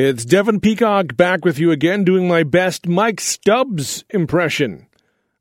It's Devin Peacock back with you again, doing my best Mike Stubbs impression.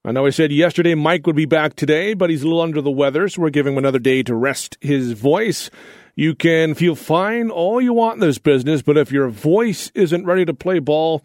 I know I said yesterday Mike would be back today, but he's a little under the weather, so we're giving him another day to rest his voice. You can feel fine all you want in this business, but if your voice isn't ready to play ball,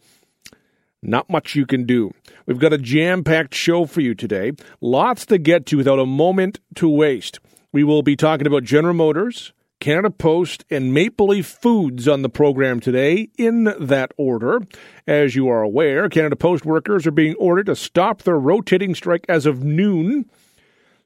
not much you can do. We've got a jam packed show for you today. Lots to get to without a moment to waste. We will be talking about General Motors, Canada Post, and Maple Leaf Foods on the program today in that order. As you are aware, Canada Post workers are being ordered to stop their rotating strike as of noon.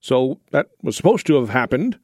So that was supposed to have happened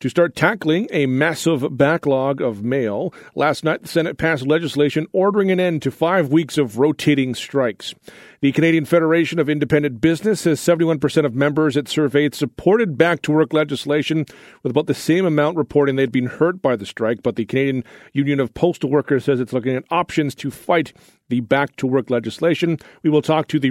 to start tackling a massive backlog of mail. Last night, the Senate passed legislation ordering an end to five weeks of rotating strikes. The Canadian Federation of Independent Business says 71% of members it surveyed supported back to work legislation, with about the same amount reporting they'd been hurt by the strike. But the Canadian Union of Postal Workers says it's looking at options to fight the back to work legislation. We will talk to the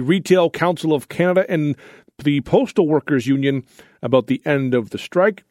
Retail Council of Canada and the Postal Workers Union about the end of the strike.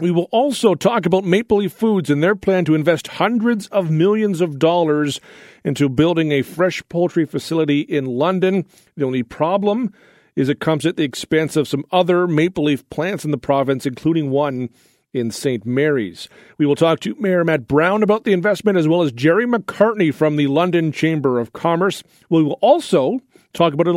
We will also talk about Maple Leaf Foods and their plan to invest hundreds of millions of dollars into building a fresh poultry facility in London. The only problem is it comes at the expense of some other maple leaf plants in the province, including one in St. Mary's. We will talk to Mayor Matt Brown about the investment as well as Gerry Macartney from the London Chamber of Commerce. We will also talk about an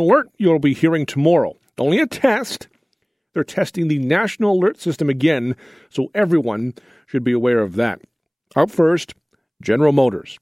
alert you'll be hearing tomorrow. Only a test they're testing the national alert system again, so everyone should be aware of that. Up first, General Motors.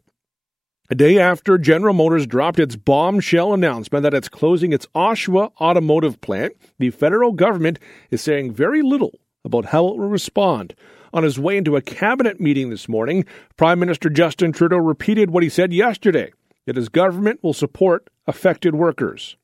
A day after General Motors dropped its bombshell announcement that it's closing its Oshawa automotive plant, the federal government is saying very little about how it will respond. On his way into a cabinet meeting this morning, Prime Minister Justin Trudeau repeated what he said yesterday that his government will support affected workers.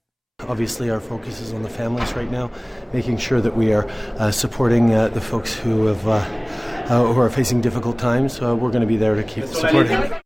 Obviously, our focus is on the families right now, making sure that we are uh, supporting uh, the folks who have uh, uh who are facing difficult times. Uh, we're going to be there to keep supporting. Them.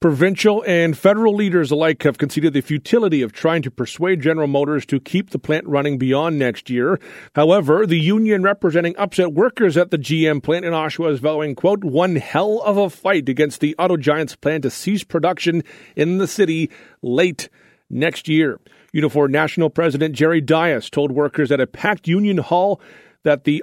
Provincial and federal leaders alike have conceded the futility of trying to persuade General Motors to keep the plant running beyond next year. However, the union representing upset workers at the GM plant in Oshawa is vowing, quote, one hell of a fight against the auto giant's plan to cease production in the city late next year. Unifor National President Jerry Dias told workers at a packed Union Hall that the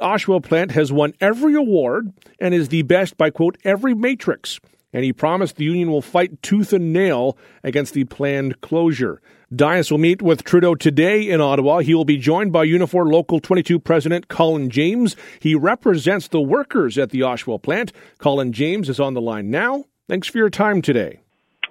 Oshawa plant has won every award and is the best by, quote, every matrix. And he promised the union will fight tooth and nail against the planned closure. Dias will meet with Trudeau today in Ottawa. He will be joined by Unifor Local 22 President Colin James. He represents the workers at the Oshawa plant. Colin James is on the line now. Thanks for your time today.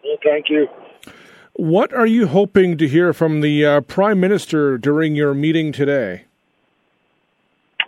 Well, thank you. What are you hoping to hear from the uh, Prime Minister during your meeting today?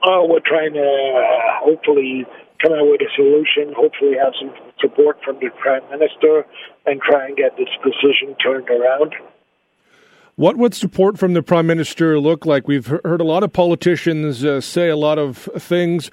Oh, we're trying to uh, hopefully come out with a solution, hopefully have some support from the Prime Minister, and try and get this decision turned around. What would support from the Prime Minister look like? We've heard a lot of politicians uh, say a lot of things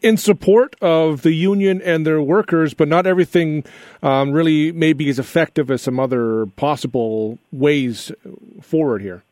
in support of the union and their workers, but not everything um, really may be as effective as some other possible ways forward here.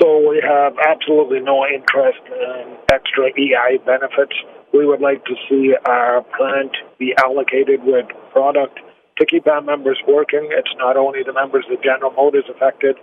So we have absolutely no interest in extra EI benefits. We would like to see our plant be allocated with product to keep our members working. It's not only the members of the General Motors affected,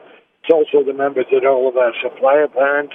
it's also the members of all of our supplier plants,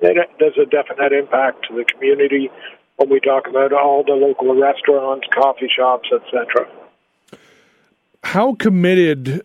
and there's a definite impact to the community when we talk about all the local restaurants, coffee shops, etc. How committed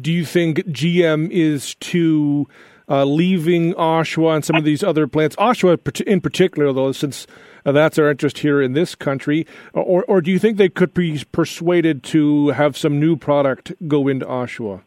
do you think GM is to uh, leaving Oshawa and some of these other plants? Oshawa, in particular, though, since uh, that's our interest here in this country, or or do you think they could be persuaded to have some new product go into Oshawa?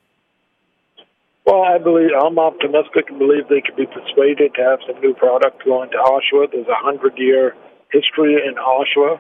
Well, I believe I'm optimistic and believe they can be persuaded to have some new product going to Oshawa. There's a hundred year history in Oshawa.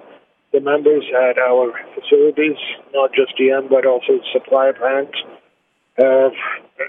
The members at our facilities, not just GM but also supply plants, have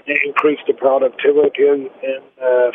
increased the productivity in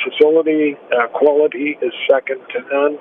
facility. Uh, quality is second to none,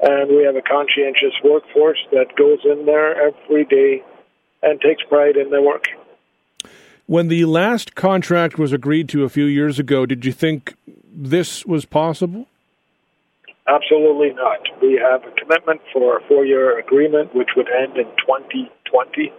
and we have a conscientious workforce that goes in there every day and takes pride in their work. When the last contract was agreed to a few years ago, did you think this was possible? Absolutely not. We have a commitment for a four year agreement, which would end in 2020.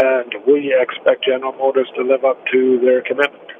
and we expect General Motors to live up to their commitment.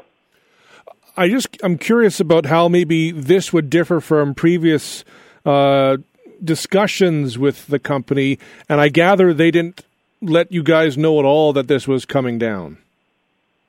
I just I'm curious about how maybe this would differ from previous uh, discussions with the company, and I gather they didn't let you guys know at all that this was coming down.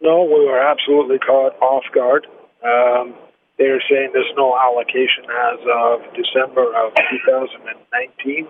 No, we were absolutely caught off guard. Um, they're saying there's no allocation as of December of 2019.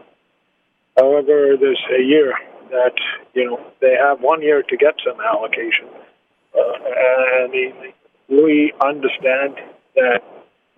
However, there's a year that you know they have one year to get some allocation. Uh, we understand that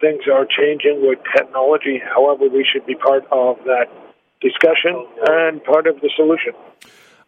things are changing with technology. However, we should be part of that discussion and part of the solution.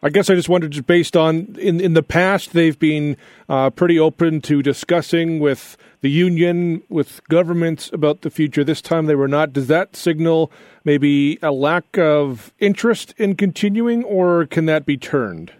I guess I just wondered, just based on in in the past, they've been uh, pretty open to discussing with the union, with governments about the future. This time they were not. Does that signal maybe a lack of interest in continuing, or can that be turned?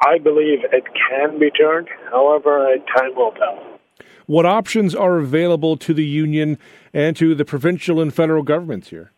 I believe it can be turned. However, time will tell. What options are available to the union and to the provincial and federal governments here?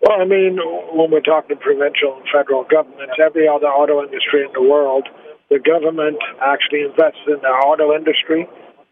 Well, I mean, when we're talking provincial and federal governments, every other auto industry in the world, the government actually invests in the auto industry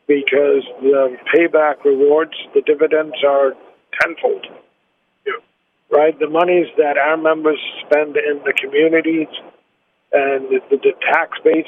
because the payback rewards, the dividends are tenfold. Right? The monies that our members spend in the communities and the, the, the tax base,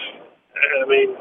I mean,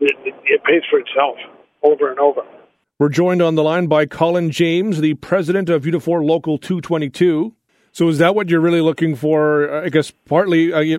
it, it pays for itself over and over. We're joined on the line by Colin James, the president of Unifor Local 222. So, is that what you're really looking for? I guess partly uh,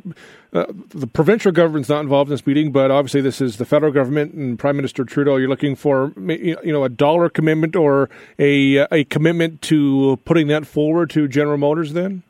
uh, the provincial government's not involved in this meeting, but obviously this is the federal government and Prime Minister Trudeau. You're looking for you know a dollar commitment or a a commitment to putting that forward to General Motors. Then,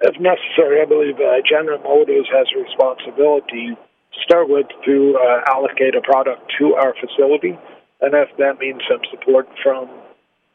if necessary, I believe uh, General Motors has a responsibility to start with to uh, allocate a product to our facility and if that means some support from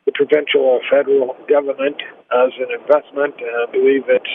the provincial or federal government as an investment, I believe it's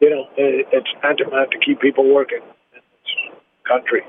you know it's tantamount to keep people working in this country.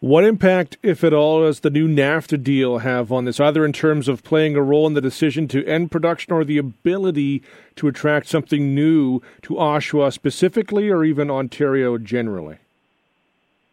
What impact, if at all, does the new NAFTA deal have on this, either in terms of playing a role in the decision to end production or the ability to attract something new to Oshawa specifically or even Ontario generally?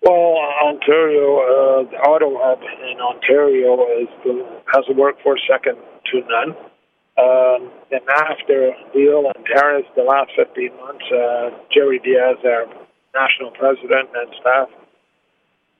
Well, Ontario, uh, the auto hub in Ontario is the, has a workforce second to none. Um, NAFTA deal and tariffs the last 15 months, uh, Jerry Dias, our national president and staff,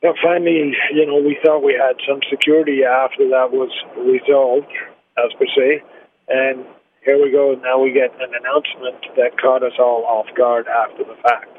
and finally, you know, we thought we had some security after that was resolved, as per se. And here we go. Now we get an announcement that caught us all off guard after the fact.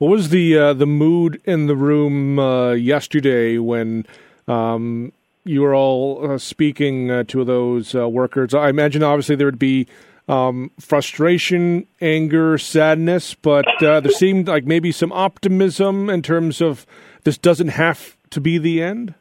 What was the uh, the mood in the room uh, yesterday when um, you were all uh, speaking uh, to those uh, workers? I imagine obviously there would be um, frustration, anger, sadness, but uh, there seemed like maybe some optimism in terms of this doesn't have to be the end.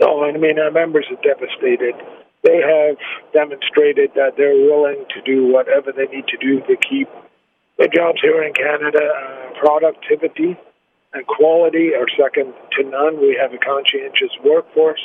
No, I mean our members are devastated. They have demonstrated that they're willing to do whatever they need to do to keep the jobs here in Canada, uh, productivity and quality are second to none. We have a conscientious workforce.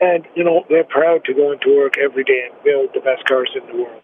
And, you know, they're proud to go into work every day and build the best cars in the world,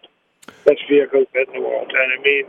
best vehicles in the world. And I mean,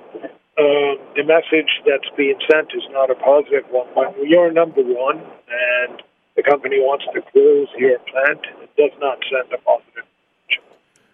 um, the message that's being sent is not a positive one. When you're number one and the company wants to close your plant, it does not send a positive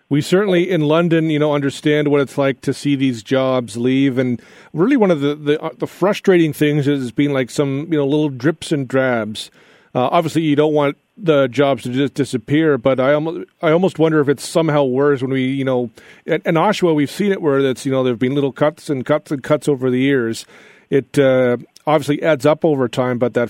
we certainly in London, you know, understand what it's like to see these jobs leave, and really one of the the, uh, the frustrating things is being like some you know little drips and drabs. Uh, obviously, you don't want the jobs to just disappear, but I almost I almost wonder if it's somehow worse when we you know in, in Oshawa we've seen it where that's you know there've been little cuts and cuts and cuts over the years. It uh, obviously adds up over time, but that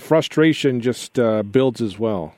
frustration just uh, builds as well.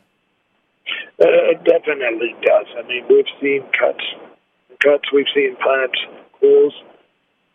Uh, it definitely does. I mean, we've seen cuts, cuts. We've seen plants close.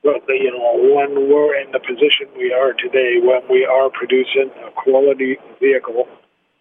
But you know, when we're in the position we are today, when we are producing a quality vehicle,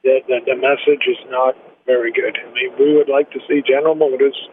the, the, the message is not very good. I mean, we would like to see General Motors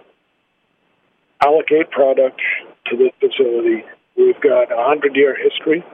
allocate product to this facility. We've got a hundred-year history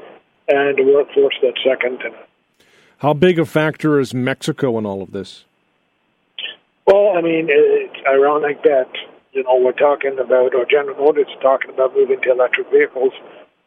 and a workforce that's second to none. How big a factor is Mexico in all of this? I mean, it's ironic that you know we're talking about, or General Motors talking about moving to electric vehicles,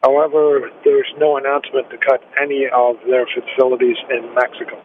However, there's no announcement to cut any of their facilities in Mexico.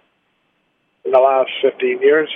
In the last 15 years,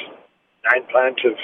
nine plants have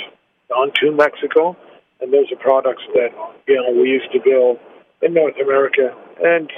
gone to Mexico, and those are products that you know we used to build in North America. And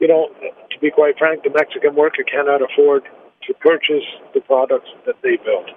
you know, to be quite frank, the Mexican worker cannot afford to purchase the products that they build.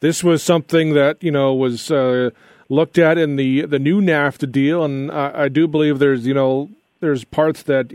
This was something that you know was uh, looked at in the the new NAFTA deal, and I, I do believe there's you know there's parts that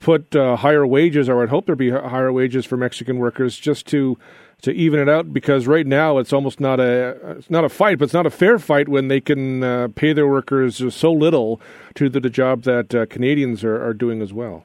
put uh, higher wages, or I'd hope there'd be higher wages for Mexican workers just to to even it out. Because right now it's almost not a it's not a fight, but it's not a fair fight when they can uh, pay their workers so little to the, the job that uh, Canadians are, are doing as well.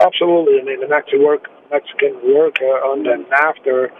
Absolutely, I mean the Mexican work Mexican work on the NAFTA,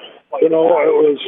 you know, it was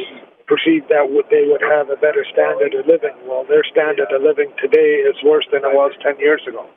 perceived that they would have a better standard of living. Well, their standard of living today is worse than it was ten years ago.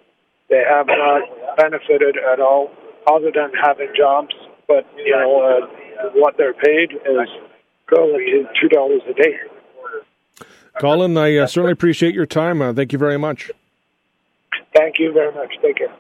They have not benefited at all, other than having jobs. But you know uh, what they're paid is equivalent to two dollars a day. Colin, I uh, certainly appreciate your time. Uh, thank you very much. Thank you very much. Take care.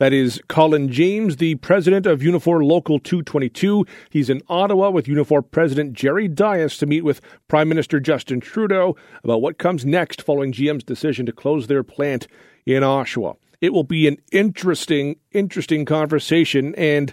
That is Colin James, the president of Unifor Local 222. He's in Ottawa with Unifor President Jerry Dias to meet with Prime Minister Justin Trudeau about what comes next following GM's decision to close their plant in Oshawa. It will be an interesting, interesting conversation. And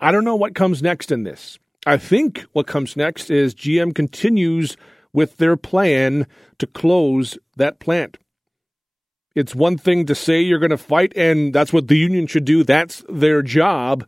I don't know what comes next in this. I think what comes next is GM continues with their plan to close that plant. It's one thing to say you're going to fight, and that's what the union should do. That's their job.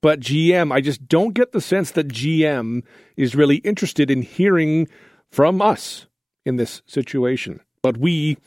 But GM, I just don't get the sense that GM is really interested in hearing from us in this situation. But we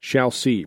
shall see.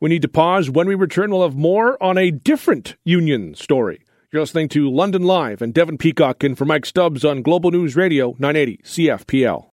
We need to pause. When we return, we'll have more on a different union story. You're listening to London Live and Devin Peacock in for Mike Stubbs on Global News Radio 980 CFPL.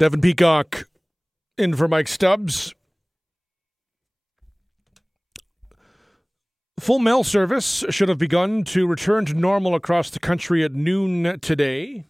Devin Peacock in for Mike Stubbs. Full mail service should have begun to return to normal across the country at noon today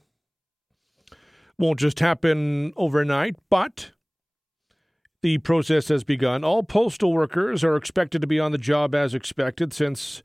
won't just happen overnight, but the process has begun. All postal workers are expected to be on the job as expected since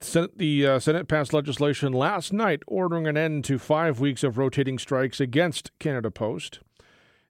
the uh, Senate passed legislation last night ordering an end to five weeks of rotating strikes against Canada Post.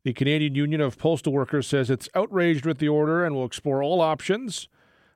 The Canadian Union of Postal Workers says it's outraged with the order and will explore all options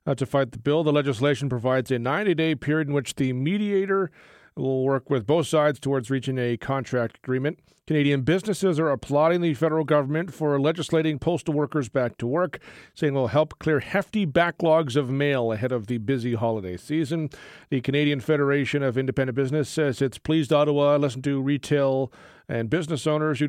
uh, to fight the bill. The legislation provides a 90 day period in which the mediator will work with both sides towards reaching a contract agreement. Canadian businesses are applauding the federal government for legislating postal workers back to work, saying it will help clear hefty backlogs of mail ahead of the busy holiday season. The Canadian Federation of Independent Business says it's pleased Ottawa listened to retail and business owners who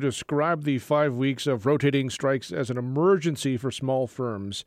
describe the five weeks of rotating strikes as an emergency for small firms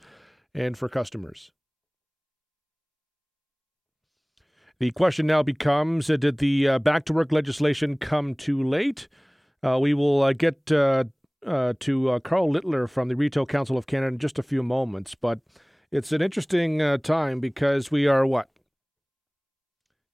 and for customers. The question now becomes uh, Did the uh, back to work legislation come too late? Uh, we will uh, get uh, to Karl Littler from the Retail Council of Canada in just a few moments, but it's an interesting time because we are what?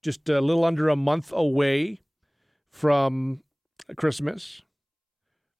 Just a little under a month away from Christmas.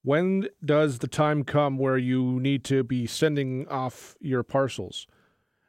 When does the time come where you need to be sending off your parcels?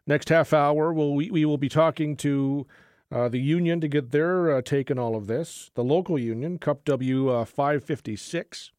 Next half hour, we'll, we, we will be talking to uh, the union to get their uh, take on all of this. The local union, CUPW uh, 556.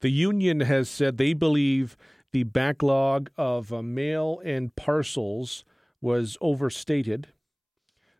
The union has said they believe the backlog of uh, mail and parcels was overstated.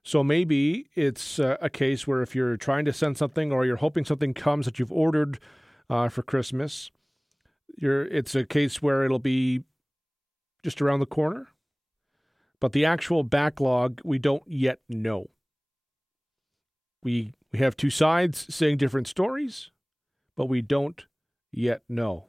So maybe it's uh, a case where if you're trying to send something or you're hoping something comes that you've ordered uh, for Christmas, it's a case where it'll be just around the corner but the actual backlog we don't yet know. We we have two sides saying different stories, but we don't yet know.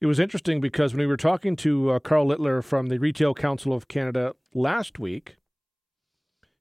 It was interesting because when we were talking to uh, Karl Littler from the Retail Council of Canada last week,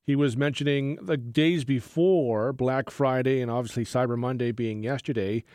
he was mentioning the days before Black Friday and obviously Cyber Monday being yesterday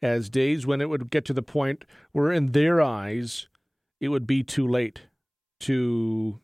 as days when it would get to the point where, in their eyes, it would be too late to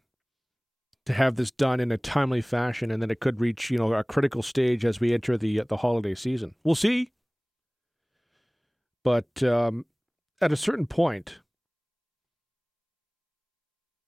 to have this done in a timely fashion, and then it could reach you know a critical stage as we enter the the holiday season. We'll see. But um, at a certain point,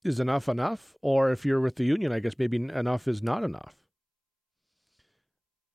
is enough enough? Or if you're with the union, I guess maybe enough is not enough.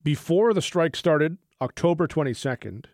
Before the strike started, October 22nd,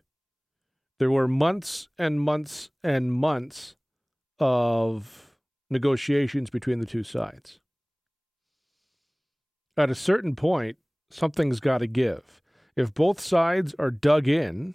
there were months and months and months of negotiations between the two sides. At a certain point, something's got to give. If both sides are dug in,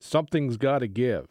something's got to give.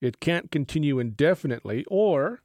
It can't continue indefinitely, or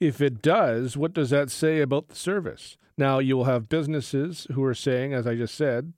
if it does, what does that say about the service? Now, you will have businesses who are saying, as I just said,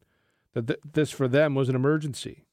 that th- this for them was an emergency.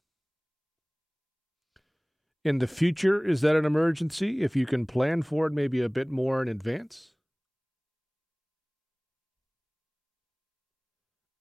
In the future, is that an emergency if you can plan for it maybe a bit more in advance?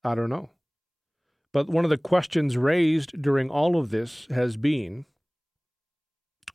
I don't know. But one of the questions raised during all of this has been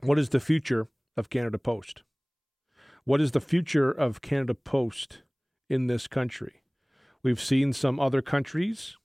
what is the future of Canada Post? What is the future of Canada Post in this country? We've seen some other countries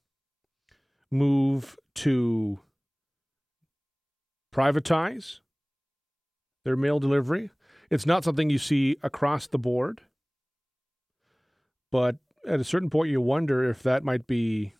move to privatize their mail delivery. It's not something you see across the board, but at a certain point, you wonder if that might be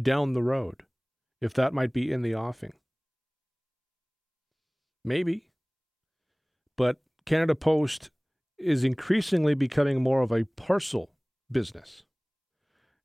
down the road, if that might be in the offing. Maybe. But Canada Post is increasingly becoming more of a parcel business.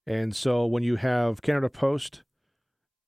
And so when you have Canada Post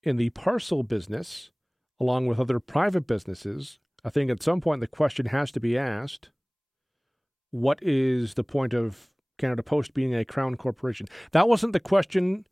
in the parcel business, along with other private businesses, I think at some point the question has to be asked what is the point of Canada Post being a crown corporation? That wasn't the question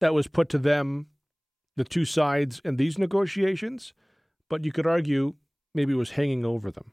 that was put to them, the two sides in these negotiations, but you could argue maybe it was hanging over them.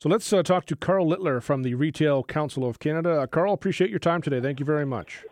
So let's uh, talk to Karl Littler from the Retail Council of Canada. Uh, Karl, appreciate your time today. Thank you very much.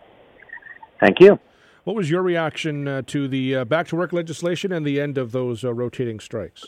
Thank you. What was your reaction uh, to the uh, back to work legislation and the end of those uh, rotating strikes?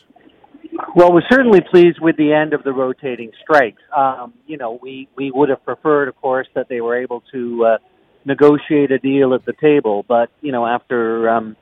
Well, we're certainly pleased with the end of the rotating strikes. Um, you know, we, we would have preferred, of course, that they were able to uh, negotiate a deal at the table. But you know, after um,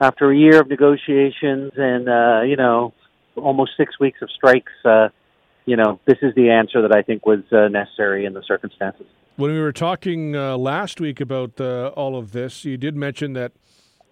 after a year of negotiations and uh, you know almost six weeks of strikes, uh, you know, this is the answer that I think was uh, necessary in the circumstances. When we were talking uh, last week about uh, all of this, you did mention that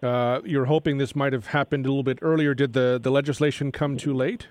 uh, you're hoping this might have happened a little bit earlier. Did the, the legislation come too late?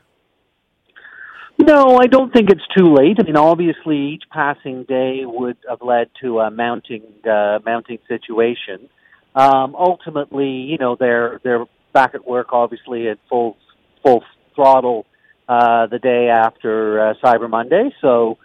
No, I don't think it's too late. I mean, obviously, each passing day would have led to a mounting uh, mounting situation. Um, ultimately, you know, they're they're back at work, obviously at full full throttle uh, the day after uh, Cyber Monday. So,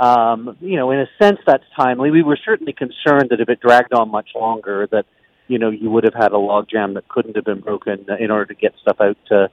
um, you know, in a sense, that's timely. We were certainly concerned that if it dragged on much longer, that you know you would have had a logjam that couldn't have been broken in order to get stuff out uh,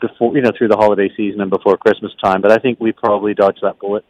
before you know through the holiday season and before Christmas time. But I think we probably dodged that bullet.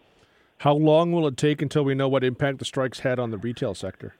How long will it take until we know what impact the strikes had on the retail sector?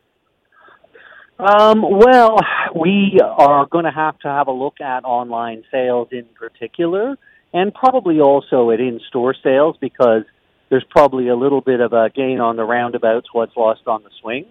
Um, well, we are going to have to have a look at online sales in particular and probably also at in-store sales because there's probably a little bit of a gain on the roundabouts, what's lost on the swings.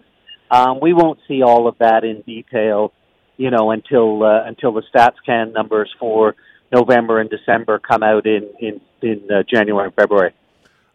Um, we won't see all of that in detail, you know, until uh, until the StatsCan numbers for November and December come out in in in uh, January and February.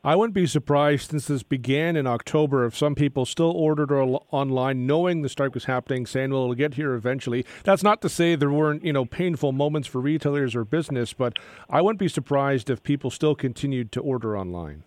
I wouldn't be surprised since this began in October if some people still ordered online knowing the strike was happening, saying, well, it'll get here eventually. That's not to say there weren't, you know, painful moments for retailers or business, but I wouldn't be surprised if people still continued to order online.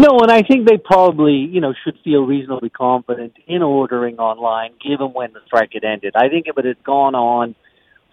No, and I think they probably, you know, should feel reasonably confident in ordering online given when the strike had ended. I think if it had gone on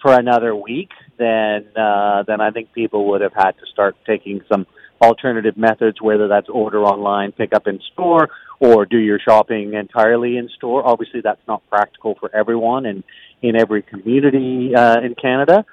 for another week, then uh, then I think people would have had to start taking some alternative methods, whether that's order online, pick up in store, or do your shopping entirely in store. Obviously, that's not practical for everyone and in every community uh, in Canada.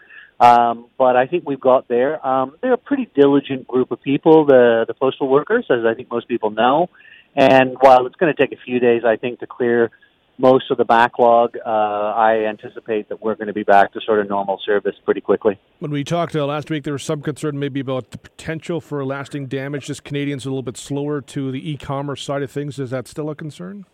Um, but I think we've got there. Um, they're a pretty diligent group of people, the the postal workers, as I think most people know. And while it's going to take a few days, I think to clear most of the backlog, uh, I anticipate that we're going to be back to sort of normal service pretty quickly. When we talked uh, last week, there was some concern maybe about the potential for lasting damage. Just Canadians are a little bit slower to the e-commerce side of things. Is that still a concern?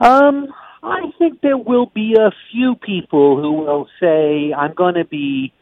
Um, I think there will be a few people who will say, I'm going to be,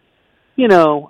you know,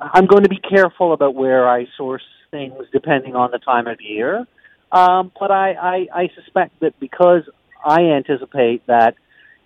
I'm going to be careful about where I source things depending on the time of year. Um, but I, I, I suspect that because I anticipate that,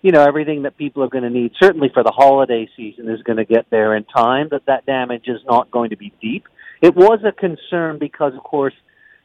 you know, everything that people are going to need, certainly for the holiday season, is going to get there in time, that that damage is not going to be deep. It was a concern because, of course,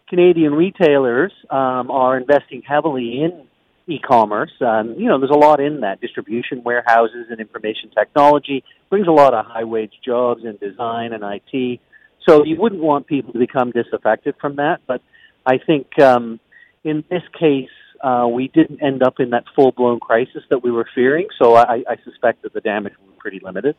Canadian retailers um, are investing heavily in e-commerce. Um, you know, there's a lot in that distribution, warehouses, and information technology. Brings a lot of high-wage jobs in design and IT. So you wouldn't want people to become disaffected from that. But I think um, in this case, uh, we didn't end up in that full-blown crisis that we were fearing. So I, I suspect that the damage will be pretty limited.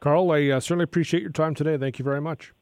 Karl, I uh, certainly appreciate your time today. Thank you very much.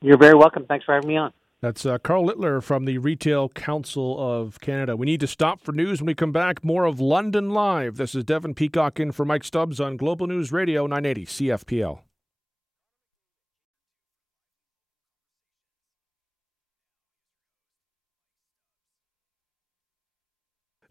You're very welcome. Thanks for having me on. That's uh, Karl Littler from the Retail Council of Canada. We need to stop for news when we come back. More of London Live. This is Devin Peacock in for Mike Stubbs on Global News Radio 980 CFPL.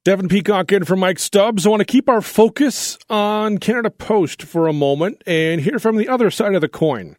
Devin Peacock in for Mike Stubbs. I want to keep our focus on Canada Post for a moment and hear from the other side of the coin.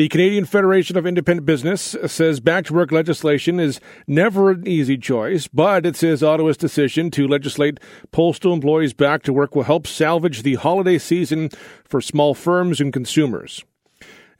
The Canadian Federation of Independent Business says back to work legislation is never an easy choice, but it says Ottawa's decision to legislate postal employees back to work will help salvage the holiday season for small firms and consumers.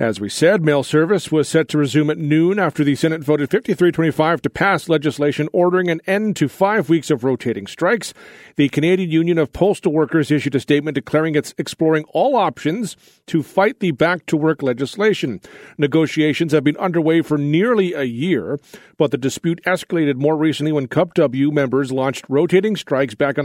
As we said, mail service was set to resume at noon after the Senate voted 53-25 to pass legislation ordering an end to five weeks of rotating strikes. The Canadian Union of Postal Workers issued a statement declaring it's exploring all options to fight the back to work legislation. Negotiations have been underway for nearly a year, but the dispute escalated more recently when CUPW members launched rotating strikes back on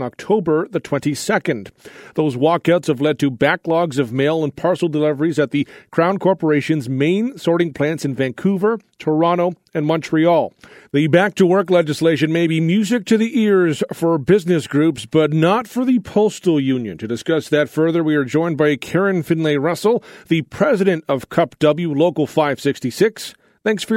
October the 22nd. Those walkouts have led to backlogs of mail and parcel deliveries at the Crown Corporation Corporation's main sorting plants in Vancouver, Toronto, and Montreal. The back to work legislation may be music to the ears for business groups, but not for the Postal Union. To discuss that further, we are joined by Karen Finlay Russell, the president of CUPW Local 566. Thanks for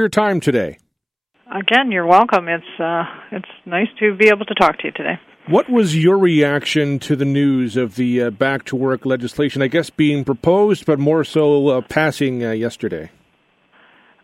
your time today. Again, you're welcome. It's uh, it's nice to be able to talk to you today. What was your reaction to the news of the uh, back to work legislation? I guess being proposed, but more so uh, passing uh, yesterday.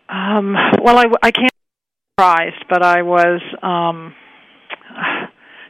Um, well, I, I can't be surprised, but I was um,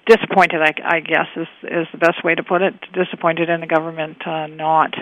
disappointed. I, I guess is is the best way to put it. Disappointed in the government uh, not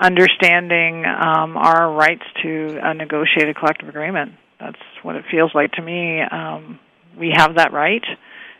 understanding um, our rights to a negotiated collective agreement. That's what it feels like to me. Um, we have that right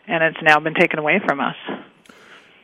and it's now been taken away from us.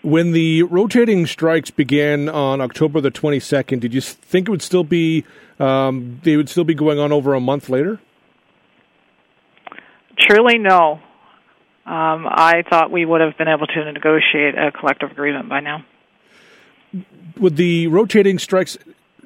When the rotating strikes began on October the 22nd, did you think it would still be um, they would still be going on over a month later? Truly, no. Um, I thought we would have been able to negotiate a collective agreement by now. With the rotating strikes,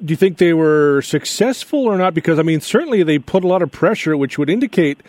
do you think they were successful or not? Because I mean, certainly they put a lot of pressure, which would indicate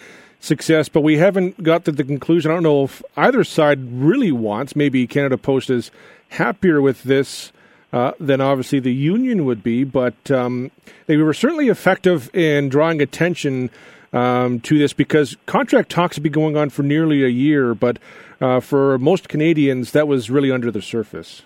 success, but we haven't got to the conclusion. I don't know if either side really wants. Maybe Canada Post is happier with this uh, than obviously the union would be, but um, they were certainly effective in drawing attention um, to this because contract talks have been going on for nearly a year, but uh, for most Canadians, that was really under the surface.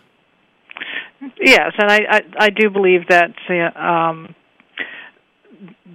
Yes, and I I, I do believe that um,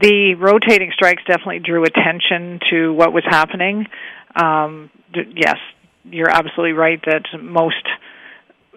the rotating strikes definitely drew attention to what was happening. Um, yes, you're absolutely right that most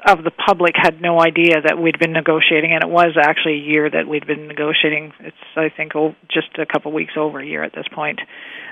of the public had no idea that we'd been negotiating, and it was actually a year that we'd been negotiating. It's, I think, just a couple weeks over a year at this point.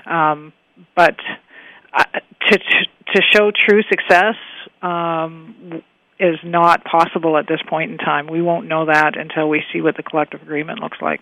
Um, but uh, to, to to show true success um, is not possible at this point in time. We won't know that until we see what the collective agreement looks like.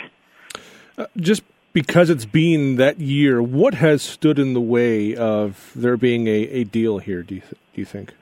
Uh, just because it's been that year, what has stood in the way of there being a, a deal here? Do you th- do you think?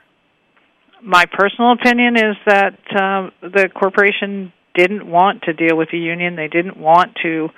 My personal opinion is that uh, the corporation didn't want to deal with the union. They didn't want to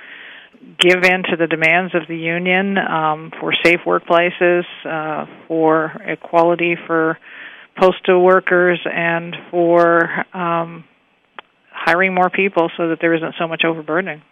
give in to the demands of the union um, for safe workplaces, uh, for equality for postal workers, and for um, hiring more people so that there isn't so much overburdening.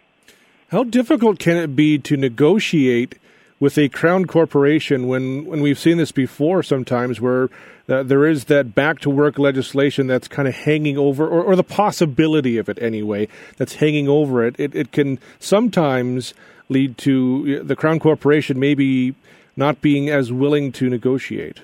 How difficult can it be to negotiate with a crown corporation when when we've seen this before sometimes where uh, there is that back to work legislation that's kind of hanging over or, or the possibility of it anyway that's hanging over it. It, it can sometimes lead to the crown corporation maybe not being as willing to negotiate.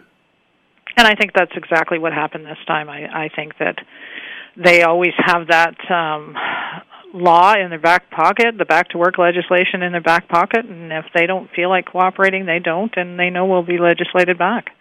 And i think that's exactly what happened this time. I i think that they always have that um law in their back pocket, the back to work legislation in their back pocket, and if they don't feel like cooperating, they don't, and they know we'll be legislated back.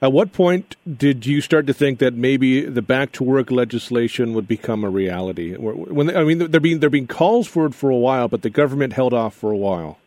At what point did you start to think that maybe the back to work legislation would become a reality? When I mean, there being there being calls for it for a while, but the government held off for a while.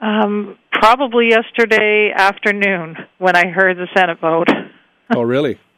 Um, probably yesterday afternoon when I heard the Senate vote. oh, really?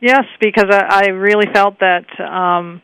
Yes, because I, I really felt that um,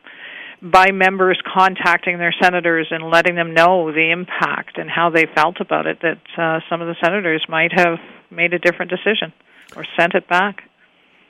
by members contacting their senators and letting them know the impact and how they felt about it that uh, some of the senators might have made a different decision or sent it back.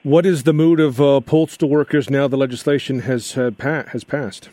What is the mood of uh, postal workers now the legislation has uh, pa- has passed?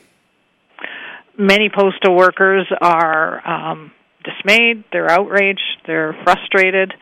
Many postal workers are um, dismayed, they're outraged, they're frustrated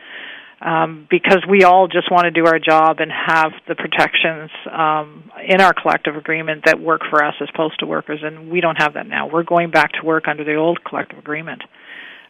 um, because we all just want to do our job and have the protections um, in our collective agreement that work for us as postal workers, and we don't have that now. We're going back to work under the old collective agreement.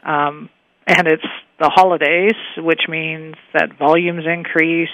Um, and it's the holidays, which means that volumes increase,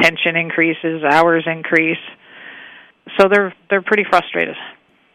tension increases, hours increase. So they're they're pretty frustrated.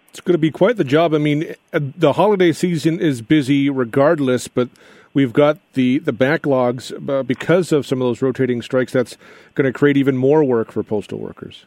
It's going to be quite the job. I mean, uh, the holiday season is busy regardless, but we've got the the backlogs uh, because of some of those rotating strikes. That's going to create even more work for postal workers.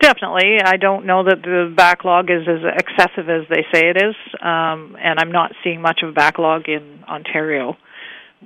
Definitely, I don't know that the backlog is as excessive as they say it is, um, and I'm not seeing much of a backlog in Ontario.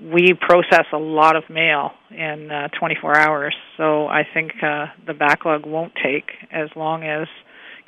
We process a lot of mail in uh, 24 hours, so I think uh, the backlog won't take as long as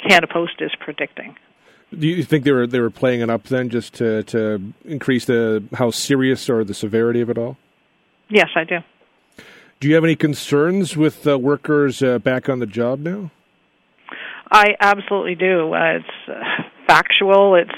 Canada Post is predicting. Do you think they were they were playing it up then, just to to increase the how serious or the severity of it all? Yes, I do. Do you have any concerns with uh, workers uh, back on the job now? I absolutely do. Uh, it's uh, factual. It's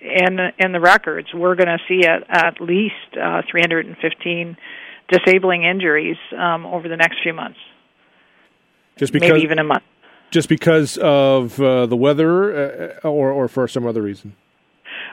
in in the records. We're going to see at at least uh, 315 disabling injuries um, over the next few months. Just because, maybe even a month just because of uh, the weather, uh, or or for some other reason?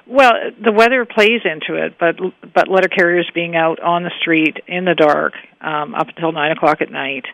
Well, the weather plays into it, but but letter carriers being out on the street in the dark um, up until nine o'clock at night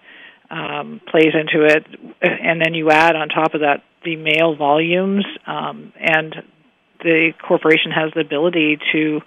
um, plays into it, and then you add on top of that the mail volumes, um, and the corporation has the ability to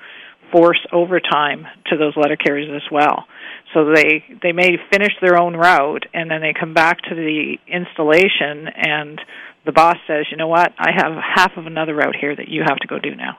force overtime to those letter carriers as well. So they they may finish their own route and then they come back to the installation and the boss says, you know what, I have half of another route here that you have to go do now,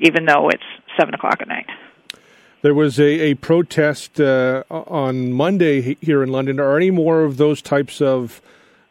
even though it's seven o'clock at night. There was a, a protest uh, on Monday here in London. Are any more of those types of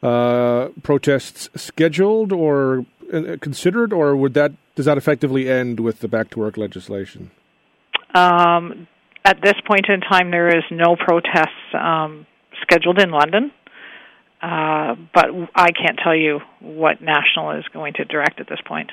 uh, protests scheduled or uh, considered, or would that does that effectively end with the back to work legislation? Um, at this point in time, there is no protests um, scheduled in London, uh, but I can't tell you what National is going to direct at this point.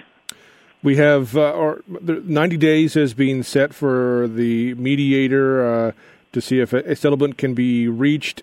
We have, uh, or 90 days has been set for the mediator uh, to see if a settlement can be reached.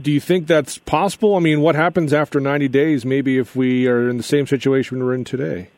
Do you think that's possible? I mean, what happens after 90 days, maybe if we are in the same situation we're in today?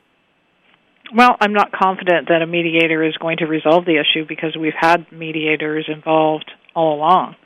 Well, I'm not confident that a mediator is going to resolve the issue because we've had mediators involved all along.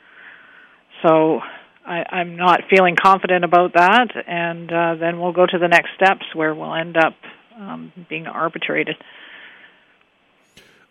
So I, I'm not feeling confident about that, and uh, then we'll go to the next steps where we'll end up um, being arbitrated.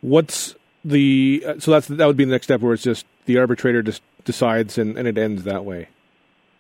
What's the uh, so that's that would be the next step where it's just the arbitrator just decides and, and it ends that way.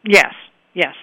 Yes, yes.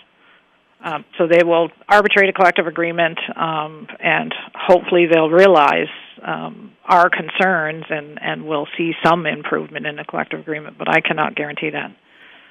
Um, so they will arbitrate a collective agreement, um, and hopefully they'll realize um, our concerns, and and we'll see some improvement in the collective agreement. But I cannot guarantee that.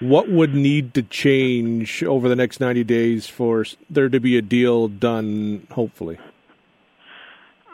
What would need to change over the next ninety days for there to be a deal done? Hopefully,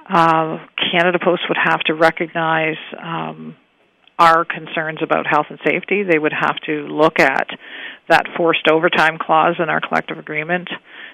uh, Canada Post would have to recognize um, our concerns about health and safety. They would have to look at that forced overtime clause in our collective agreement.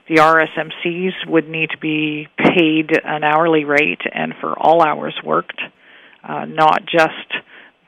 The RSMCs would need to be paid an hourly rate and for all hours worked. uh, not just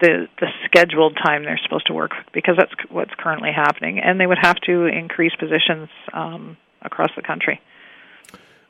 the the scheduled time they're supposed to work because that's what's currently happening, and they would have to increase positions um, across the country.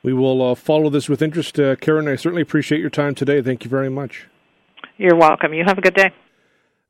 We will uh, follow this with interest, uh, Karen. I certainly appreciate your time today. Thank you very much. You're welcome. You have a good day.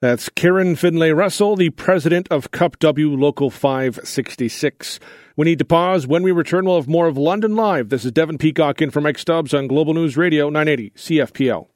That's Karen Finlay Russell, the president of CUPW Local 566. We need to pause. When we return, we'll have more of London Live. This is Devin Peacock in for Mike Stubbs on Global News Radio 980 CFPL.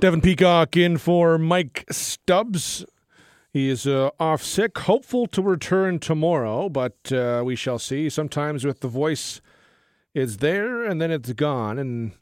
Devin Peacock in for Mike Stubbs. He is uh, off sick, hopeful to return tomorrow, but uh, we shall see. Sometimes with the voice, it's there and then it's gone, and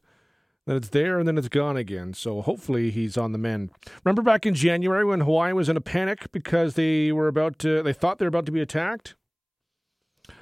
then it's there and then it's gone again. So hopefully he's on the mend. Remember back in January when Hawaii was in a panic because they were about to, they thought they were about to be attacked?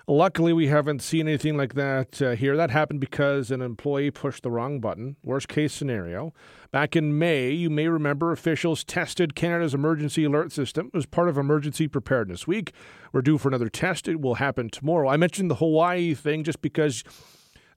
Luckily, we haven't seen anything like that uh, here. That happened because an employee pushed the wrong button. Worst case scenario. Back in May, you may remember officials tested Canada's emergency alert system as part of Emergency Preparedness Week. We're due for another test. It will happen tomorrow. I mentioned the Hawaii thing just because.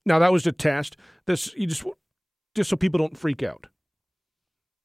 Now that was a test. This you just just so people don't freak out.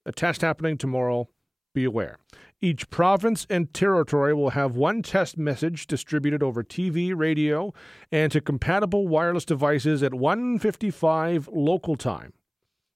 A test happening tomorrow. Be aware. Each province and territory will have one test message distributed over TV, radio, and to compatible wireless devices at 1:55 local time.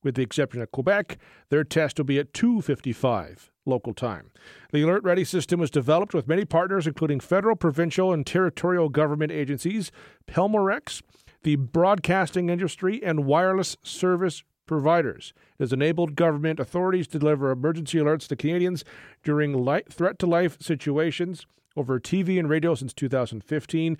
With the exception of Quebec, their test will be at 2:55 local time. The Alert Ready system was developed with many partners including federal, provincial, and territorial government agencies, Pelmorex, the broadcasting industry, and wireless service providers. It has enabled government authorities to deliver emergency alerts to Canadians during threat to life situations over TV and radio since 2015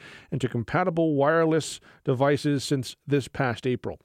and to compatible wireless devices since this past April.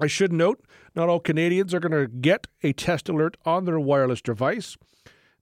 I should note, not all Canadians are going to get a test alert on their wireless device.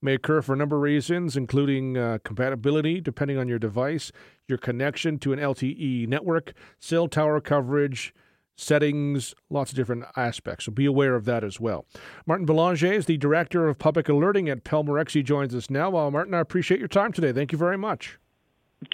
May occur for a number of reasons, including uh, compatibility, depending on your device, your connection to an LTE network, cell tower coverage, settings, lots of different aspects. So be aware of that as well. Martin Belanger is the Director of Public Alerting at Pelmorex. He joins us now. Well, Martin, I appreciate your time today. Thank you very much.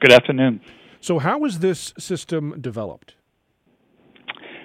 Good afternoon. So, how was this system developed?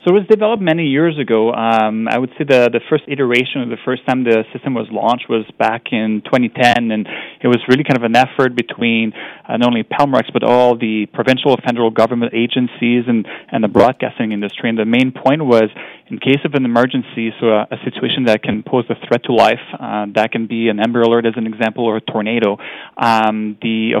So it was developed many years ago. Um, I would say the the first iteration, the first time the system was launched, was back in 2010, and it was really kind of an effort between uh, not only Pelmorex but all the provincial and federal government agencies and and the broadcasting industry. And the main point was, in case of an emergency, so a, a situation that can pose a threat to life, uh, that can be an Amber Alert as an example, or a tornado. Um, the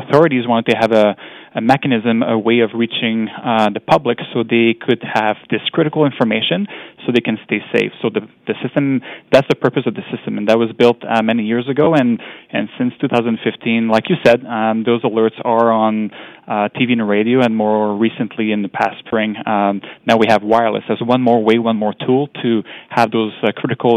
authorities wanted to have a a mechanism, a way of reaching uh, the public so they could have this critical information so they can stay safe. So the, the system, that's the purpose of the system, and that was built uh, many years ago. And, and since 2015, like you said, um, those alerts are on uh, TV and radio, and more recently in the past spring, um, now we have wireless as one more way, one more tool to have those uh, critical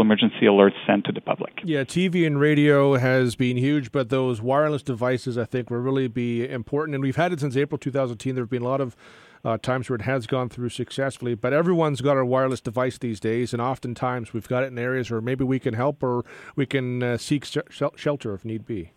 emergency alerts sent to the public. Yeah, TV and radio has been huge, but those wireless devices, I think, will really be important. And we've had it since April 2010. There have been a lot of uh, times where it has gone through successfully. But everyone's got a wireless device these days, and oftentimes we've got it in areas where maybe we can help or we can uh, seek sh- shelter if need be.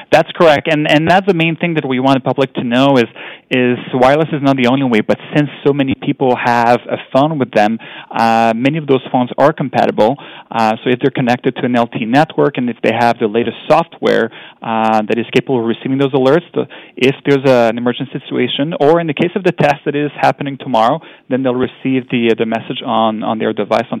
That's correct, and and that's the main thing that we want the public to know is is wireless is not the only way. But since so many people have a phone with them, uh, many of those phones are compatible. Uh, so if they're connected to an LTE network, and if they have the latest software uh, that is capable of receiving those alerts, the, if there's a, an emergency situation, or in the case of the test that is happening tomorrow, then they'll receive the the message on on their device on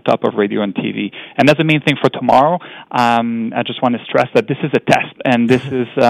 top of radio and TV. And that's the main thing for tomorrow. Um, I just want to stress that this is a test, and this is uh,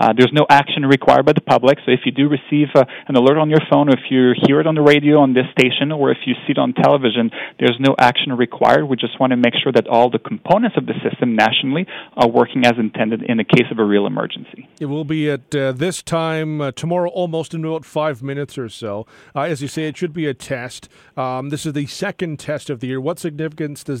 there's no action required by the public. So if you do receive uh, an alert on your phone, or if you hear it on the radio on this station, or if you see it on television, there's no action required. We just want to make sure that all the components of the system nationally are working as intended in the case of a real emergency. It will be at uh, this time uh, tomorrow, almost in about five minutes or so. Uh, as you say, it should be a test. Um, this is the second test of the year. What significance does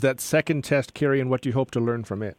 that second test carry, and what do you hope to learn from it?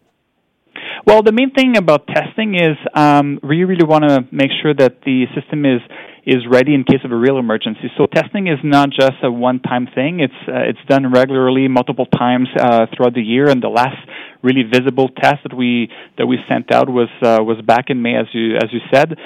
Well, the main thing about testing is um, we really want to make sure that the system is is ready in case of a real emergency. So testing is not just a one-time thing. It's uh, it's done regularly, multiple times uh, throughout the year. And the last really visible test that we that we sent out was uh, was back in May, as you as you said.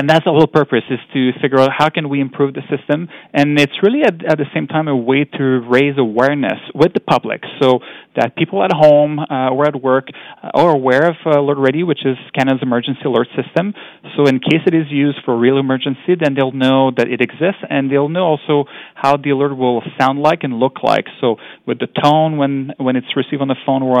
And that's the whole purpose is to figure out how can we improve the system, and it's really at, at the same time a way to raise awareness with the public, so that people at home uh, or at work uh, are aware of Alert Ready, which is Canada's emergency alert system. So in case it is used for a real emergency, then they'll know that it exists, and they'll know also how the alert will sound like and look like. So with the tone when when it's received on the phone or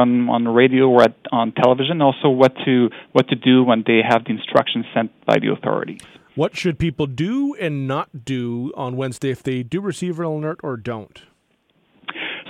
on on the radio or at, on television, also what to what to do when they have the instructions sent by the authorities. What should people do and not do on Wednesday if they do receive an alert or don't?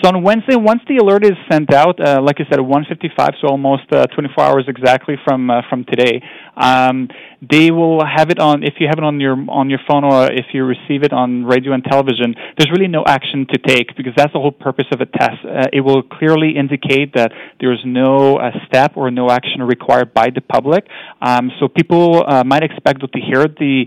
So on Wednesday, once the alert is sent out, uh, like I said, at 1:55, so almost uh, 24 hours exactly from uh, from today, um, they will have it on. If you have it on your on your phone or if you receive it on radio and television, there's really no action to take because that's the whole purpose of a test. Uh, it will clearly indicate that there is no uh, step or no action required by the public. Um, so people uh, might expect to hear the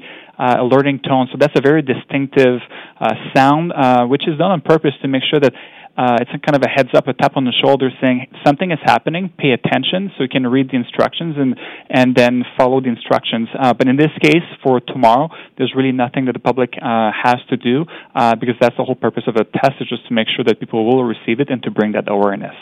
uh, alerting tone. So that's a very distinctive uh, sound, uh, which is done on purpose to make sure that uh, it's kind of a heads up, a tap on the shoulder saying something is happening, pay attention so you can read the instructions and, and then follow the instructions. Uh, but in this case, for tomorrow, there's really nothing that the public uh, has to do uh, because that's the whole purpose of a test is just to make sure that people will receive it and to bring that awareness.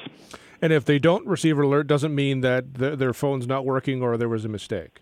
And if they don't receive an alert, doesn't mean that th- their phone's not working or there was a mistake.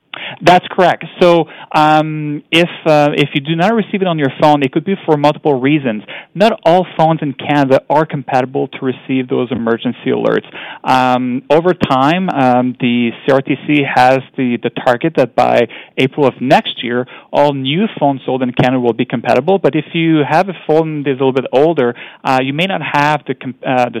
That's correct. So um, if uh, if you do not receive it on your phone, it could be for multiple reasons. Not all phones in Canada are compatible to receive those emergency alerts. Um, over time, um, the CRTC has the, the target that by April of next year, all new phones sold in Canada will be compatible. But if you have a phone that is a little bit older, uh, you may not have the uh, the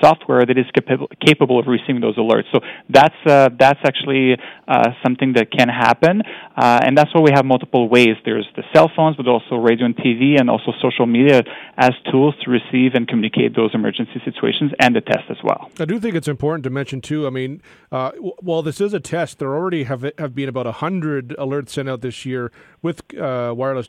software that is capable capable of receiving those alerts. So that's uh, that's actually uh, something that can happen happen. Uh, and that's why we have multiple ways. There's the cell phones, but also radio and TV, and also social media as tools to receive and communicate those emergency situations and the test as well. I do think it's important to mention too. I mean, uh, while this is a test, there already have have been about hundred alerts sent out this year with uh, wireless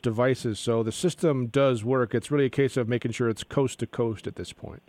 devices. So the system does work. It's really a case of making sure it's coast to coast at this point.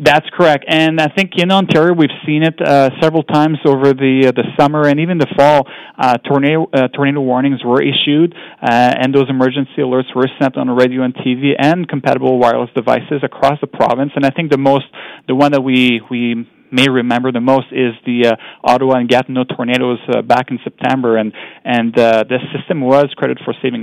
That's correct, and I think in Ontario we've seen it uh, several times over the uh, the summer and even the fall. Uh, tornado uh, tornado warnings were issued, uh, and those emergency alerts were sent on radio and TV and compatible wireless devices across the province. And I think the most the one that we we may remember the most is the uh, Ottawa and Gatineau tornadoes uh, back in September, and and uh, the system was credited for saving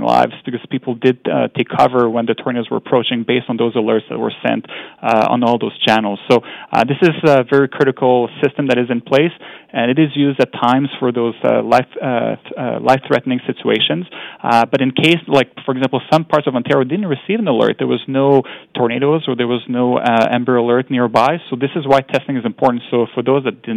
lives because people did uh, take cover when the tornadoes were approaching based on those alerts that were sent uh, on all those channels. So uh, this is a very critical system that is in place, and it is used at times for those uh, life uh, uh, life threatening situations. Uh, but in case, like for example, some parts of Ontario didn't receive an alert, there was no tornadoes or there was no uh, Amber Alert nearby. So this is why testing is important. So for those that did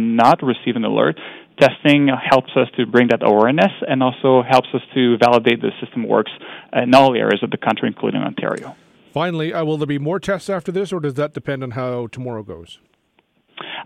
not receive an alert, testing helps us to bring that awareness and also helps us to validate the system works in all areas of the country, including Ontario. Finally, uh, will there be more tests after this, or does that depend on how tomorrow goes?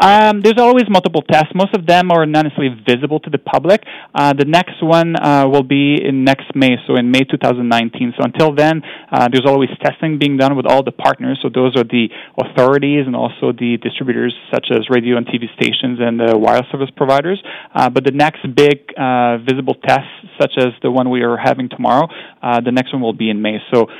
Um, there's always multiple tests. Most of them are not necessarily visible to the public. Uh, the next one uh, will be in next May, so in May 2019. So until then, uh, there's always testing being done with all the partners. So those are the authorities and also the distributors, such as radio and TV stations and the wireless service providers. Uh, but the next big uh, visible test, such as the one we are having tomorrow, uh, the next one will be in May. So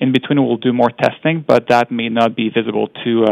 in between, we'll do more testing, but that may not be visible to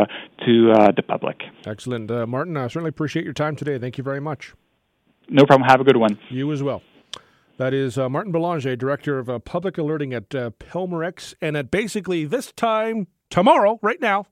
to the public. Excellent. Uh, Martin, I certainly appreciate your time today. Thank you very much. No problem. Have a good one. You as well. That is uh, Martin Belanger, Director of uh, Public Alerting at uh, Pelmorex. And at basically this time tomorrow, right now,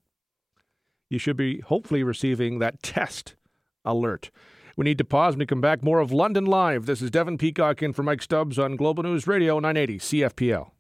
you should be hopefully receiving that test alert. We need to pause when we come back. More of London Live. This is Devin Peacock in for Mike Stubbs on Global News Radio 980 CFPL.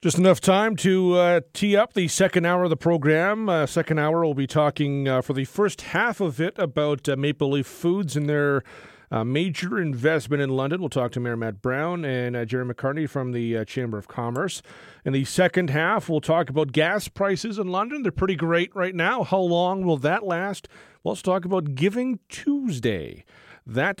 Just enough time to uh, tee up the second hour of the program. Uh, second hour, we'll be talking uh, for the first half of it about uh, Maple Leaf Foods and their uh, major investment in London. We'll talk to Mayor Matt Brown and uh, Gerry Macartney from the Chamber of Commerce. In the second half, we'll talk about gas prices in London. They're pretty great right now. How long will that last? Well, let's talk about Giving Tuesday. That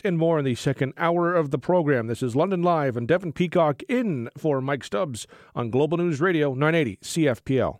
and more in the second hour of the program. This is London Live and Devin Peacock in for Mike Stubbs on Global News Radio 980 CFPL.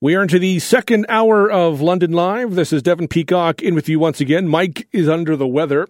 We are into the second hour of London Live. This is Devin Peacock in with you once again. Mike is under the weather.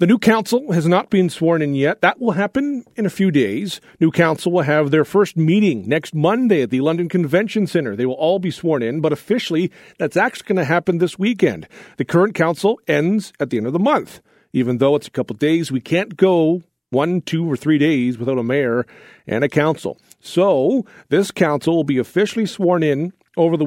The new council has not been sworn in yet. That will happen in a few days. New council will have their first meeting next Monday at the London Convention Centre. They will all be sworn in, but officially, that's actually going to happen this weekend. The current council ends at the end of the month. Even though it's a couple days, we can't go one, two, or three days without a mayor and a council. So, this council will be officially sworn in over the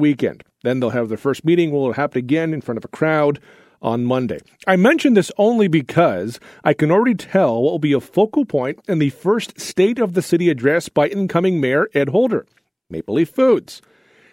weekend. Then they'll have their first meeting, will happen again in front of a crowd on Monday. I mention this only because I can already tell what will be a focal point in the first State of the City address by incoming Mayor Ed Holder Maple Leaf Foods.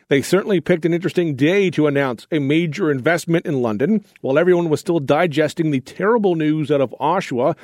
They certainly picked an interesting day to announce a major investment in London while everyone was still digesting the terrible news out of Oshawa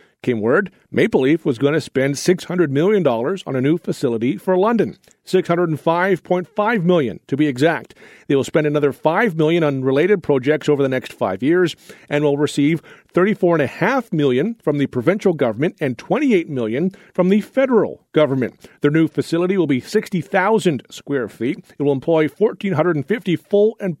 came word Maple Leaf was going to spend $600 million on a new facility for London. 605.5 million to be exact. They will spend another 5 million on related projects over the next five years and will receive 34.5 million from the provincial government and 28 million from the federal government. Their new facility will be 60,000 square feet. It will employ 1,450 full and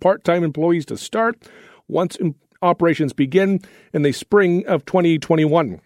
part time employees to start once operations begin in the spring of 2021.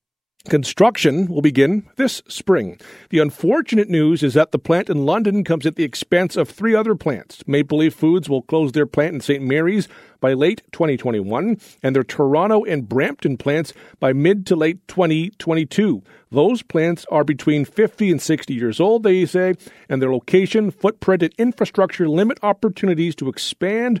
Construction will begin this spring. The unfortunate news is that the plant in London comes at the expense of three other plants. Maple Leaf Foods will close their plant in St. Mary's by late 2021 and their Toronto and Brampton plants by mid to late 2022. Those plants are between 50 and 60 years old, they say, and their location, footprint, and infrastructure limit opportunities to expand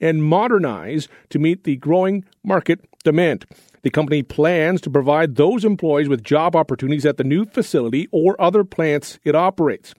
and modernize to meet the growing market demand. The company plans to provide those employees with job opportunities at the new facility or other plants it operates,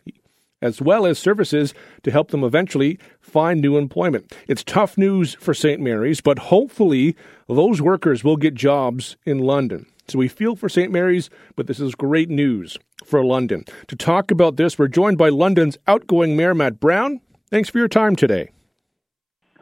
as well as services to help them eventually find new employment. It's tough news for St. Mary's, but hopefully those workers will get jobs in London. So we feel for St. Mary's, but this is great news for London. To talk about this, we're joined by London's outgoing Mayor Matt Brown. Thanks for your time today.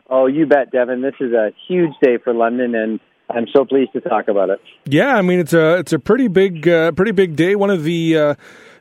Oh, you bet, Devin. This is a huge day for London, and I'm so pleased to talk about it. Yeah, I mean it's a it's a pretty big uh, pretty big day. One of the uh,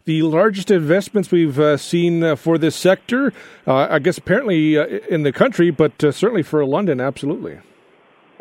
the largest investments we've uh, seen uh, for this sector. Uh, I guess apparently uh, in the country, but certainly for London, absolutely.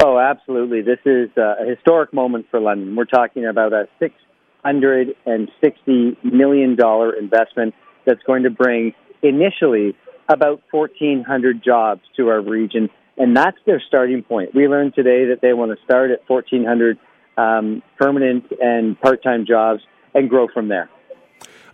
Oh, absolutely! This is a historic moment for London. We're talking about a six hundred and sixty million dollar investment that's going to bring initially about fourteen hundred jobs to our region and that's their starting point. We learned today that they want to start at 1,400 um, permanent and part-time jobs and grow from there.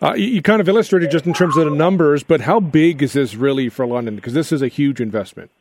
Uh, you, kind of illustrated just in terms of the numbers, but how big is this really for London? Because this is a huge investment.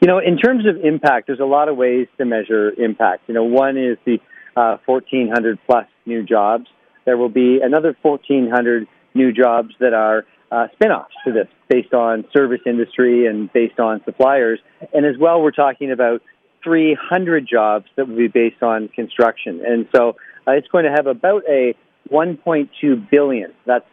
You know, in terms of impact, there's a lot of ways to measure impact. You know, one is the uh, 1,400 plus new jobs. There will be another 1,400 new jobs that are uh, spin-offs to this based on service industry and based on suppliers. And as well, we're talking about 300 jobs that will be based on construction. And so uh, it's going to have about a 1.2 billion, that's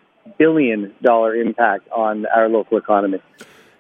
billion dollar impact on our local economy.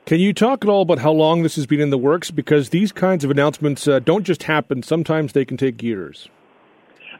Can you talk at all about how long this has been in the works? Because these kinds of announcements uh, don't just happen, sometimes they can take years.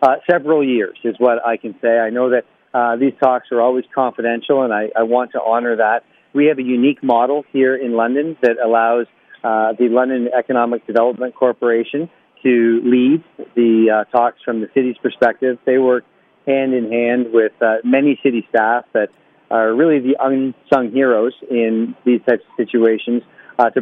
Uh, several years is what I can say. I know that uh, these talks are always confidential, and I, I, want to honor that. We have a unique model here in London that allows uh, the London Economic Development Corporation to lead the uh, talks from the city's perspective. They work hand in hand with uh, many city staff that are really the unsung heroes in these types of situations uh, to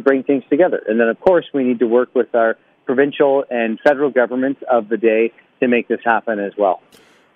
bring things together. And then, of course, we need to work with our provincial and federal governments of the day to make this happen as well.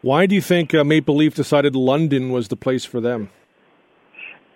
Why do you think uh, Maple Leaf decided London was the place for them?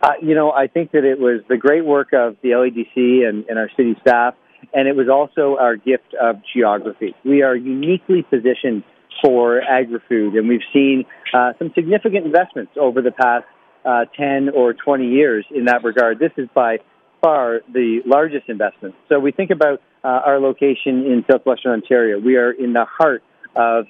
Uh, you know, I think that it was the great work of the LEDC and, and our city staff, and it was also our gift of geography. We are uniquely positioned for agri-food, and we've seen uh, some significant investments over the past uh, 10 or 20 years in that regard. This is by far the largest investment. So we think about uh, our location in southwestern Ontario. We are in the heart of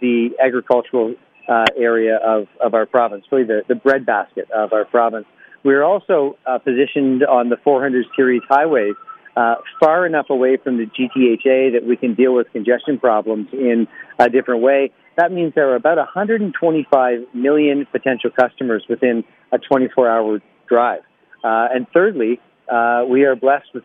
the agricultural uh, area of, of our province, really the, the breadbasket of our province. We're also uh, positioned on the 400 series highways uh, far enough away from the GTHA that we can deal with congestion problems in a different way. That means there are about 125 million potential customers within a 24 hour drive. Uh, and thirdly, uh, we are blessed with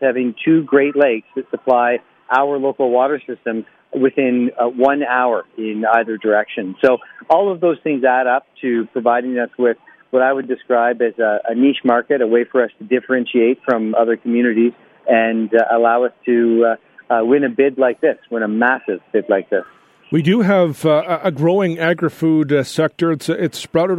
having two Great Lakes that supply our local water system within uh, one hour in either direction. So all of those things add up to providing us with what I would describe as a, a niche market, a way for us to differentiate from other communities and uh, allow us to uh, uh, win a bid like this, win a massive bid like this. We do have uh, a growing agri-food uh, sector. It's, it's sprouted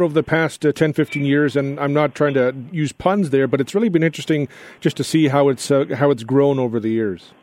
over the past uh, 10, 15 years, and I'm not trying to use puns there, but it's really been interesting just to see how it's uh, how it's grown over the years.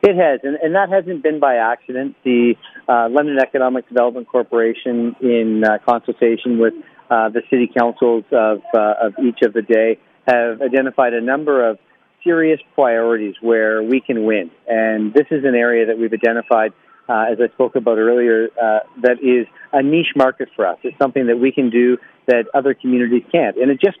It has, and, and that hasn't been by accident. The uh, London Economic Development Corporation, in uh, consultation with the city councils of, of each of the day, have identified a number of serious priorities where we can win. And this is an area that we've identified uh, as I spoke about earlier, uh, that is a niche market for us. It's something that we can do that other communities can't. And it just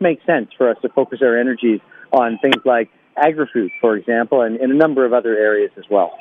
makes sense for us to focus our energies on things like agri-food, for example, and in a number of other areas as well.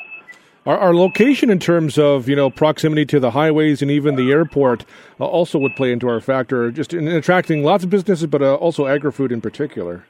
Our, our, location, in terms of you know proximity to the highways and even the airport, uh, also would play into our factor, just in attracting lots of businesses, but uh, also agri-food in particular.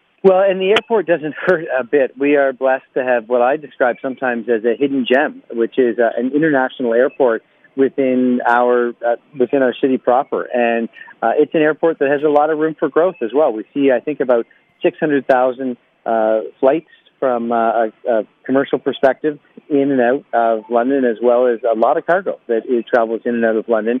Well, and the airport doesn't hurt a bit. We are blessed to have what I describe sometimes as a hidden gem, which is uh, an international airport within our uh, within our city proper, and uh, it's an airport that has a lot of room for growth as well. We see, I think, about six hundred thousand uh, flights from uh, a, a commercial perspective in and out of London, as well as a lot of cargo that it travels in and out of London.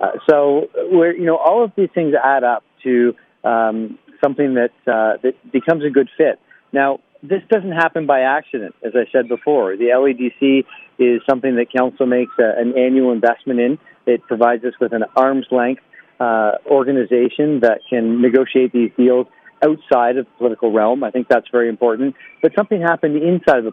Uh, so, we're you know all of these things add up to um, something that uh, that becomes a good fit. Now, this doesn't happen by accident, as I said before. The LEDC is something that council makes a, an annual investment in. It provides us with an arm's length uh, organization that can negotiate these deals outside of the political realm. I think that's very important. But something happened inside of the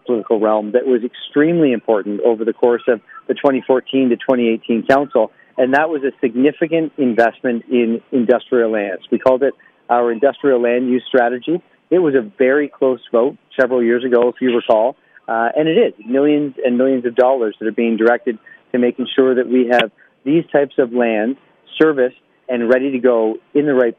political realm that was extremely important over the course of the 2014 to 2018 council, and that was a significant investment in industrial lands. We called it our industrial land use strategy. It was a very close vote several years ago, if you recall, uh, and it is millions and millions of dollars that are being directed to making sure that we have these types of lands serviced and ready to go in the right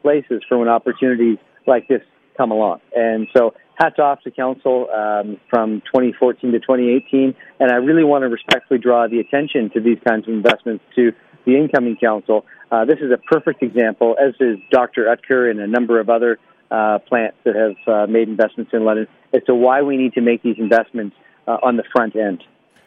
places for when opportunities like this come along. And so, hats off to council um, from 2014 to 2018, and I really want to respectfully draw the attention to these kinds of investments to the incoming council uh, this is a perfect example, as is Dr. Oetker and a number of other uh, plants that have uh, made investments in London, as to why we need to make these investments uh, on the front end.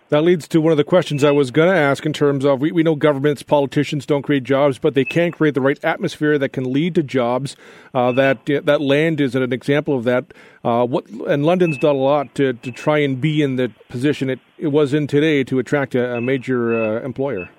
That leads to one of the questions I was going to ask in terms of we, we know governments, politicians don't create jobs, but they can create the right atmosphere that can lead to jobs. Uh, that that land is an example of that. Uh, what and London's done a lot to, to try and be in the position it, it was in today to attract a, a major uh, employer.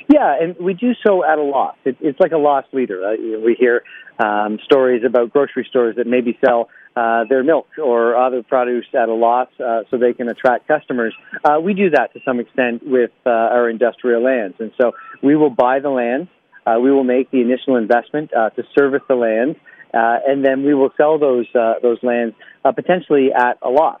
Yeah, and we do so at a loss. It, it's like a lost leader. We hear um, stories about grocery stores that maybe sell uh, their milk or other produce at a loss uh, so they can attract customers. Uh, we do that to some extent with uh, our industrial lands. And so we will buy the land, uh, we will make the initial investment uh, to service the land, uh, and then we will sell those, uh, those lands uh, potentially at a loss.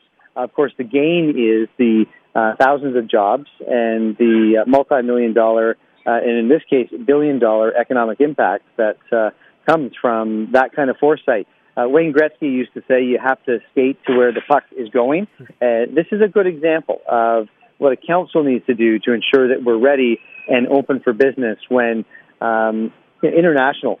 Of course, the gain is the uh, thousands of jobs and the uh, multi-million dollar uh, and in this case, billion dollar economic impact that uh, comes from that kind of foresight. Uh, Wayne Gretzky used to say you have to skate to where the puck is going. Uh, this is a good example of what a council needs to do to ensure that we're ready and open for business when um, international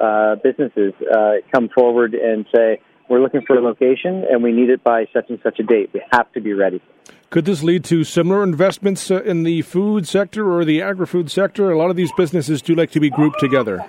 uh, businesses uh, come forward and say, we're looking for a location and we need it by such and such a date. We have to be ready. Could this lead to similar investments uh, in the food sector or the agri-food sector? A lot of these businesses do like to be grouped together.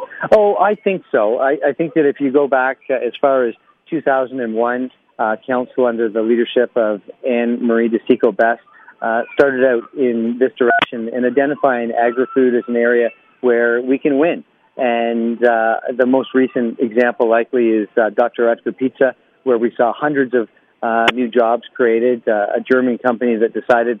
Oh, I think so. I, I think that if you go back uh, as far as 2001, uh, council under the leadership of Anne Marie DeCicco-Best uh, started out in this direction and identifying agri-food as an area where we can win. And uh, the most recent example likely is uh, Dr. Oetker Pizza, where we saw hundreds of uh, new jobs created. Uh, a German company that decided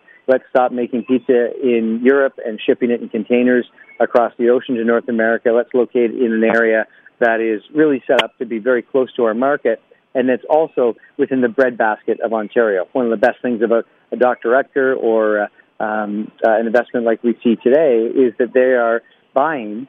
let's stop making pizza in Europe and shipping it in containers across the ocean to North America. Let's locate in an area that is really set up to be very close to our market and that's also within the breadbasket of Ontario. One of the best things about a Dr. Oetker or uh, um, uh, an investment like we see today is that they are buying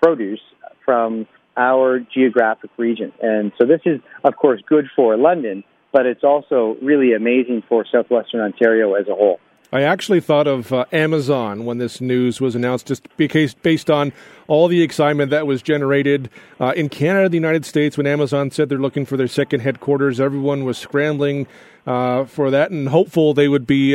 produce from our geographic region. And so this is, of course, good for London, but it's also really amazing for southwestern Ontario as a whole. I actually thought of uh, Amazon when this news was announced, just because based on all the excitement that was generated uh, in Canada, the United States, when Amazon said they're looking for their second headquarters. Everyone was scrambling uh, for that and hopeful they would be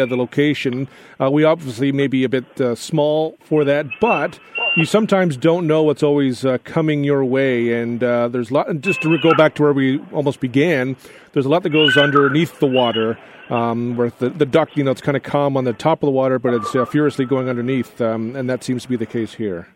uh, the location. Uh, we obviously may be a bit uh, small for that, but you sometimes don't know what's always uh, coming your way. And uh, there's a lot, and just to go back to where we almost began, there's a lot that goes underneath the water. Um, where the, the duck, you know, it's kind of calm on the top of the water, but it's furiously going underneath, um, and that seems to be the case here.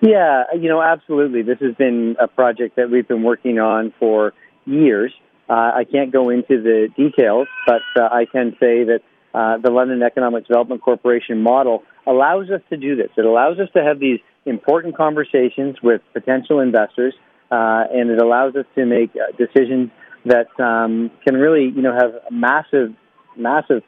Yeah, you know, absolutely. This has been a project that we've been working on for years. Uh, I can't go into the details, but uh, I can say that uh, the London Economic Development Corporation model allows us to do this. It allows us to have these important conversations with potential investors, uh, and it allows us to make uh, decisions that um, can really, you know, have massive, massive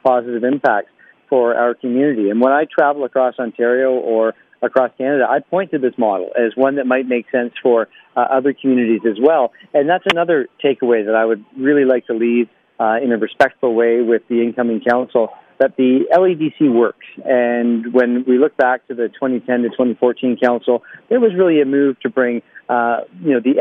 positive impacts for our community. And when I travel across Ontario or across Canada, I point to this model as one that might make sense for uh, other communities as well. And that's another takeaway that I would really like to leave uh, in a respectful way with the incoming council that the LEDC works. And when we look back to the 2010 to 2014 council, there was really a move to bring, uh, you know, the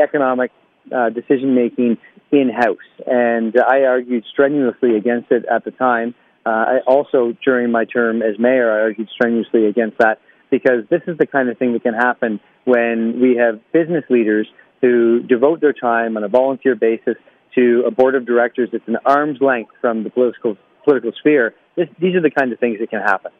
economic uh, decision making in house. And I argued strenuously against it at the time. Uh, I also, during my term as mayor, I argued strenuously against that because this is the kind of thing that can happen when we have business leaders who devote their time on a volunteer basis to a board of directors that's an arm's length from the political political sphere. This, these are the kind of things that can happen.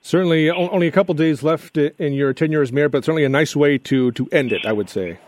Certainly, only a couple days left in your tenure as mayor, but certainly a nice way to to end it. I would say.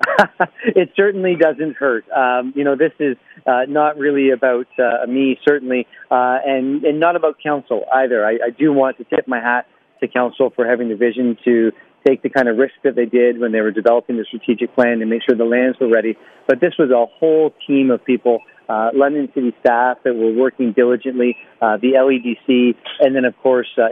it certainly doesn't hurt. Um, you know, this is uh, not really about uh, me, certainly, uh, and and not about council either. I, I do want to tip my hat to council for having the vision to take the kind of risk that they did when they were developing the strategic plan and make sure the lands were ready. But this was a whole team of people, uh, London City staff that were working diligently, uh, the LEDC, and then of course uh,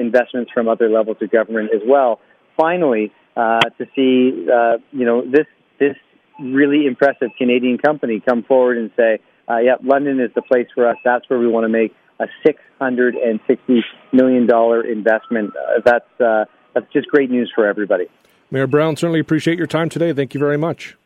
investments from other levels of government as well. Finally, uh, to see uh, you know this this really impressive Canadian company come forward and say, uh, "Yeah, London is the place for us. That's where we want to make a six hundred and sixty million dollar investment." Uh, that's uh, that's just great news for everybody. Mayor Brown, certainly appreciate your time today. Thank you very much.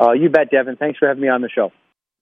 Uh, you bet, Devin. Thanks for having me on the show.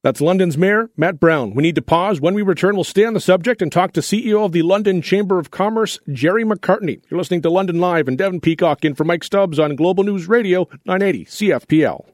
That's London's Mayor, Matt Brown. We need to pause. When we return, we'll stay on the subject and talk to CEO of the London Chamber of Commerce, Gerry Macartney. You're listening to London Live and Devin Peacock in for Mike Stubbs on Global News Radio 980 CFPL.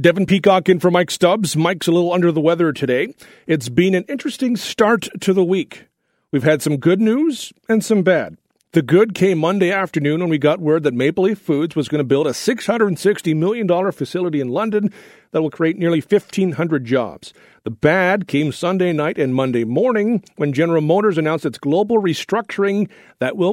Devin Peacock in for Mike Stubbs. Mike's a little under the weather today. It's been an interesting start to the week. We've had some good news and some bad. The good came Monday afternoon when we got word that Maple Leaf Foods was going to build a $660 million facility in London that will create nearly 1,500 jobs. The bad came Sunday night and Monday morning when General Motors announced its global restructuring that will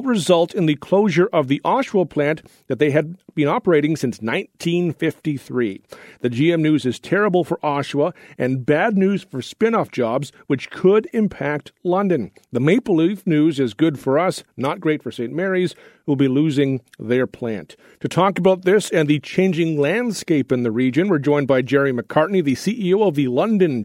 result in the closure of the Oshawa plant that they had been operating since 1953. The GM news is terrible for Oshawa and bad news for spin off jobs, which could impact London. The Maple Leaf news is good for us, not great for St. Mary's, will be losing their plant. To talk about this and the changing landscape in the region, we're joined by Gerry Macartney, the CEO of the London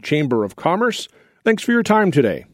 Chamber of Commerce. Thanks for your time today.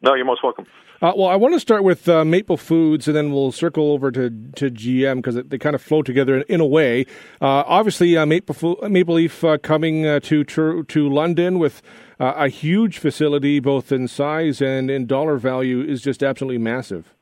No, you're most welcome. Uh, well, I want to start with uh, Maple Foods, and then we'll circle over to, to GM because they kind of flow together in, in a way. Uh, obviously, uh, Maple, Maple Leaf uh, coming uh, to, to, to London with a huge facility, both in size and in dollar value, is just absolutely massive.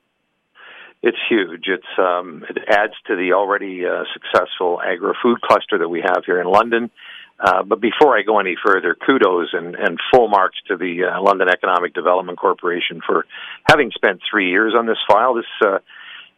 It's huge. It's um, it adds to the already uh, successful agri food cluster that we have here in London. Uh, but before I go any further, kudos and, and full marks to the uh, London Economic Development Corporation for having spent three years on this file. This, uh,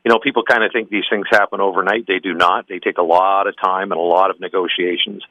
you know, people kind of think these things happen overnight. They do not. They take a lot of time and a lot of negotiations.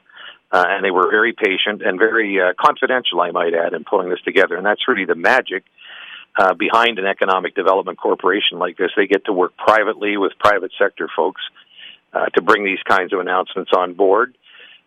Uh, and they were very patient and very uh, confidential, I might add, in pulling this together. And that's really the magic uh, behind an economic development corporation like this. They get to work privately with private sector folks uh, to bring these kinds of announcements on board.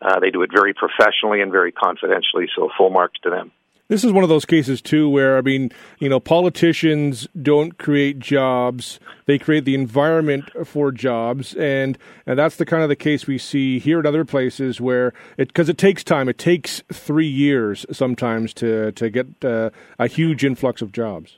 Uh, they do it very professionally and very confidentially, so full marks to them. This is one of those cases too, where I mean, you know, politicians don't create jobs; they create the environment for jobs, and and that's the kind of the case we see here at other places where it because it takes time. It takes three years sometimes to to get uh, a huge influx of jobs.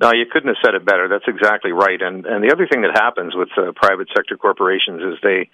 No, you couldn't have said it better. That's exactly right. And and the other thing that happens with uh, private sector corporations is they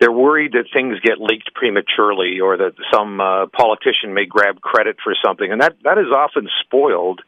they're worried that things get leaked prematurely or that some uh, politician may grab credit for something, and that that is often spoiled.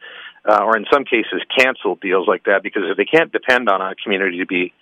Uh, or in some cases, canceled deals like that because if they can't depend on a community to be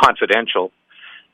confidential,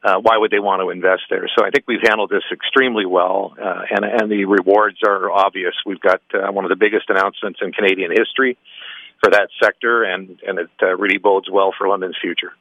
uh, why would they want to invest there? So I think we've handled this extremely well, uh, and and the rewards are obvious. We've got uh, one of the biggest announcements in Canadian history for that sector, and and it uh, really bodes well for London's future.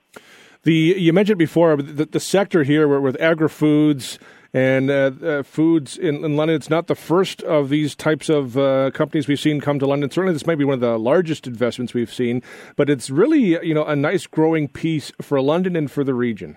The you mentioned before the, the sector here with agri foods and uh, uh, foods in, in, London. It's not the first of these types of uh, companies we've seen come to London. Certainly, this might be one of the largest investments we've seen, but it's really you know a nice growing piece for London and for the region.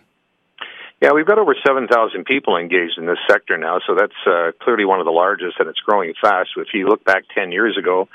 Yeah, we've got over 7,000 people engaged in this sector now, so that's uh, clearly one of the largest, and it's growing fast. If you look back 10 years ago,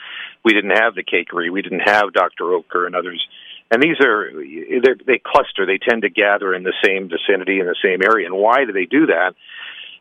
we didn't have the Cakery, we didn't have Dr. Oetker and others and these are they cluster. They tend to gather in the same vicinity in the same area. And why do they do that?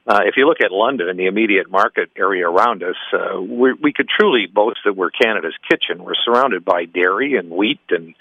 Uh, if you look at London and the immediate market area around us, uh, we, we could truly boast that we're Canada's kitchen. We're surrounded by dairy and wheat and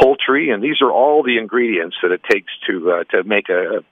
poultry, and these are all the ingredients that it takes to uh, to make a,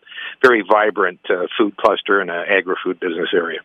very vibrant uh, food cluster and an agri-food business area.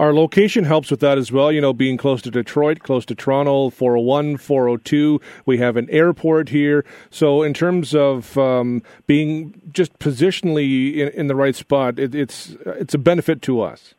Our location helps with that as well, you know, being close to Detroit, close to Toronto, 401, 402. We have an airport here. So, in terms of um, being just positionally in, in the right spot, it, it's, it's a benefit to us.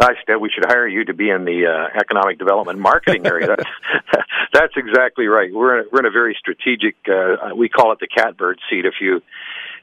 Gosh, Dad, we should hire you to be in the uh, economic development marketing area. That's, that's exactly right. We're in, we're in a very strategic, uh, we call it the catbird seat. If you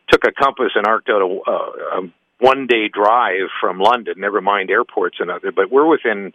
took a compass and arced out a, uh, a one day drive from London, never mind airports and other, but we're within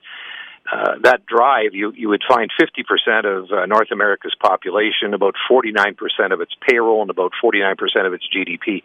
uh, that drive, you, you would find 50% of uh, North America's population, about 49% of its payroll, and about 49% of its GDP.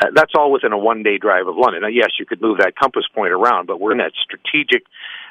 Uh, that's all within a one day drive of London. Now, yes, you could move that compass point around, but we're in that strategic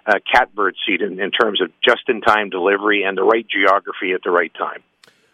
uh, catbird seat in, in terms of just in time delivery and the right geography at the right time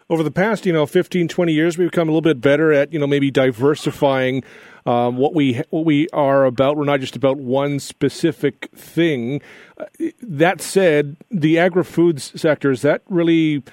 over the past, you know, 15, 20 years, we've become a little bit better at, you know, maybe diversifying um, what we what we are about. We're not just about one specific thing. Uh, that said, the agri foods sector is that really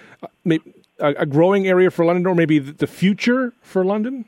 a, a, growing area for London, or maybe the future for London?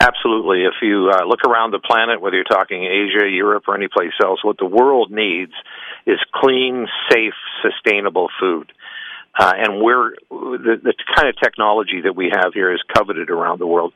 Absolutely. If you uh, look around the planet, whether you're talking Asia, Europe, or any place else, what the world needs is clean, safe, sustainable food. Uh, and we're the, the kind of technology that we have here is coveted around the world.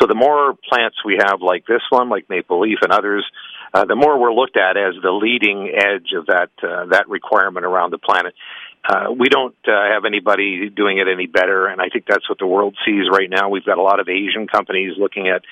So the more plants we have like this one, like Maple Leaf and others, uh, the more we're looked at as the leading edge of that uh, that requirement around the planet. Uh, we don't uh, have anybody doing it any better, and I think that's what the world sees right now. We've got a lot of Asian companies looking at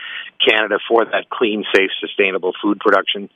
Canada for that clean, safe, sustainable food production,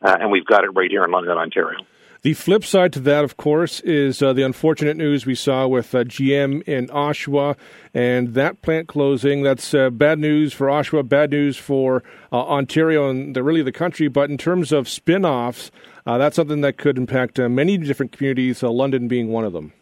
uh, and we've got it right here in London, Ontario. The flip side to that, of course, is uh, the unfortunate news we saw with uh, GM in Oshawa and that plant closing. That's uh, bad news for Oshawa, bad news for uh, Ontario and the, really the country. But in terms of spin offs, uh, that's something that could impact uh, many different communities, London being one of them.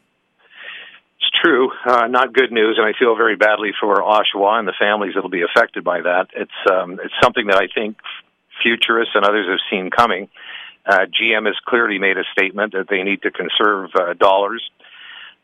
It's true. not good news, and I feel very badly for Oshawa and the families that will be affected by that. It's, um, it's something that I think futurists and others have seen coming. Uh, GM has clearly made a statement that they need to conserve uh, dollars.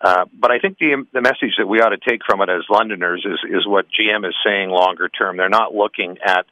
Uh, but I think the the message that we ought to take from it as Londoners is is what GM is saying longer term. They're not looking at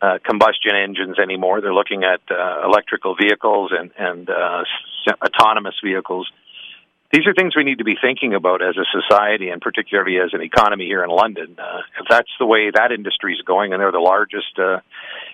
uh, combustion engines anymore. They're looking at uh, electrical vehicles and and uh, autonomous vehicles these are things we need to be thinking about as a society and particularly as an economy here in London. Uh, if that's the way that industry is going and they're the largest uh,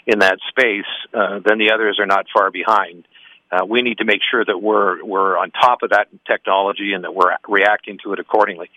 in that space, uh, then the others are not far behind. Uh, we need to make sure that we're we're on top of that technology and that we're reacting to it accordingly.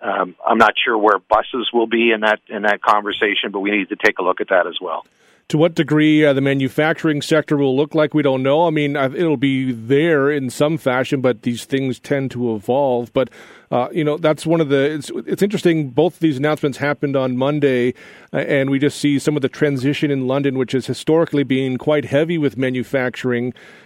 Um, I'm not sure where buses will be in that in that conversation, but we need to take a look at that as well. To what degree uh, the manufacturing sector will look like, we don't know. I mean, it'll be there in some fashion, but these things tend to evolve. But uh, you know, that's one of the. It's, it's interesting. Both of these announcements happened on Monday, uh, and we just see some of the transition in London, which has historically been quite heavy with manufacturing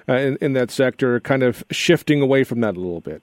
uh, in, in that sector, kind of shifting away from that a little bit.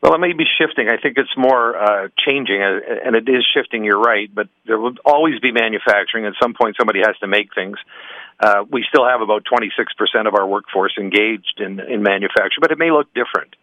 Well, it may be shifting. I think it's more uh, changing, uh, and it is shifting. You're right, but there will always be manufacturing. At some point, somebody has to make things. Uh, we still have about 26% of our workforce engaged in, in manufacturing, but it may look different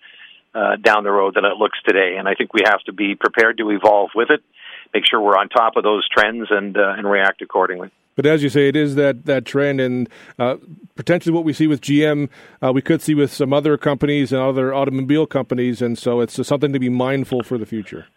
uh, down the road than it looks today. And I think we have to be prepared to evolve with it, make sure we're on top of those trends, and uh, and react accordingly. But as you say, it is that, that trend, and uh, potentially what we see with GM, uh, we could see with some other companies and other automobile companies, and so it's something to be mindful for the future.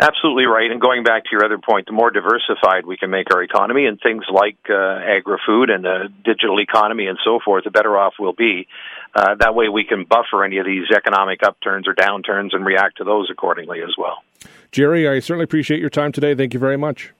Absolutely right. And going back to your other point, the more diversified we can make our economy and things like uh, agri-food and the digital economy and so forth, the better off we'll be. Uh, that way we can buffer any of these economic upturns or downturns and react to those accordingly as well. Gerry, I certainly appreciate your time today. Thank you very much.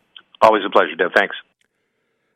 Always a pleasure, Deb. Thanks.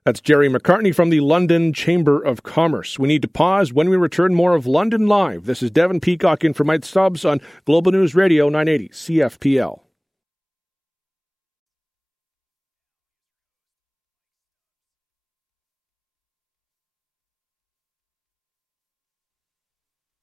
That's Gerry Macartney from the London Chamber of Commerce. We need to pause when we return more of London Live. This is Devin Peacock in for Mike Stubbs on Global News Radio 980 CFPL.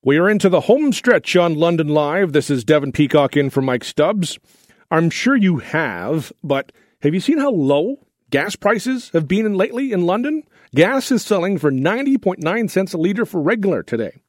We are into the home stretch on London Live. This is Devin Peacock in for Mike Stubbs. I'm sure you have, but have you seen how low gas prices have been in lately in London. Gas is selling for 90.9 cents a litre for regular today.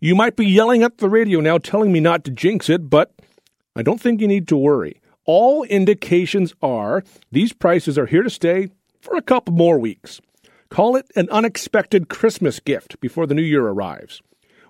You might be yelling at the radio now telling me not to jinx it, but I don't think you need to worry. All indications are these prices are here to stay for a couple more weeks. Call it an unexpected Christmas gift before the new year arrives.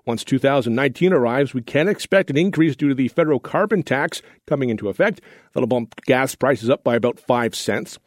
Once 2019 arrives, we can expect an increase due to the federal carbon tax coming into effect. That'll bump gas prices up by about 5 cents.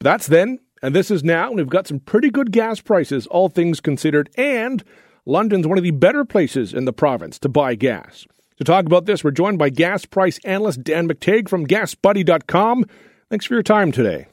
That's then, and this is now, and we've got some pretty good gas prices, all things considered, and London's one of the better places in the province to buy gas. To talk about this, we're joined by gas price analyst Dan McTeague from GasBuddy.com. Thanks for your time today.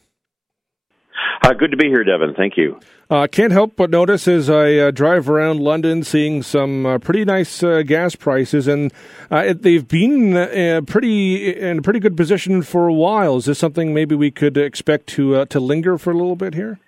Uh, good to be here, Devin. Thank you. Uh, can't help but notice as I uh, drive around London, seeing some uh, pretty nice uh, gas prices, and uh, it, they've been uh, pretty in a pretty good position for a while. Is this something maybe we could expect to to linger for a little bit here?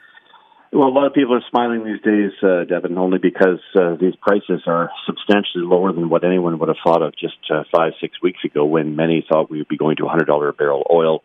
Well, a lot of people are smiling these days, Devin, only because these prices are substantially lower than what anyone would have thought of just five, six weeks ago, when many thought we would be going to $100 a barrel oil,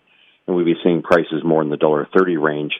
and we'd be seeing prices more in the $1.30 range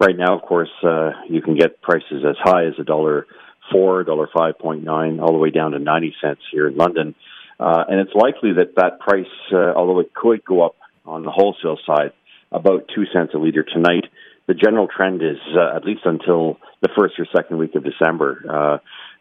right now, of course, uh, you can get prices as high as a dollar four, dollar five point nine, all the way down to ninety cents here in London. Uh, and it's likely that that price, uh, although it could go up on the wholesale side, about two cents a liter tonight. The general trend is, uh, at least until the first or second week of December, uh,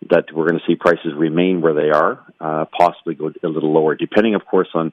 that we're going to see prices remain where they are, uh, possibly go a little lower, depending, of course, on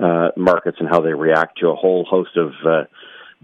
uh, markets and how they react to a whole host of uh,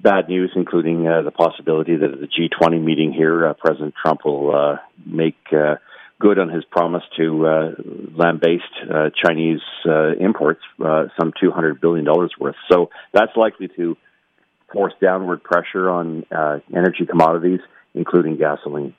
bad news, including uh, the possibility that at the G20 meeting here, uh, President Trump will uh, make uh, good on his promise to uh, land-based uh, Chinese uh, imports, uh, some $200 billion worth. So that's likely to force downward pressure on uh, energy commodities, including gasoline.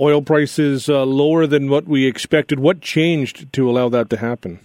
Oil prices uh, lower than what we expected. What changed to allow that to happen?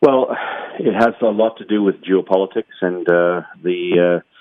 Well, it has a lot to do with geopolitics and uh, the uh,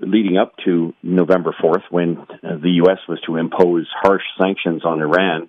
leading up to November 4th, when uh, the U.S. was to impose harsh sanctions on Iran,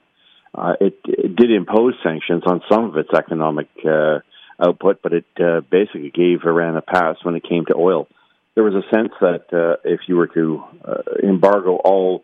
uh, it, it, did impose sanctions on some of its economic uh, output, but it uh, basically gave Iran a pass when it came to oil. There was a sense that uh, if you were to uh, embargo all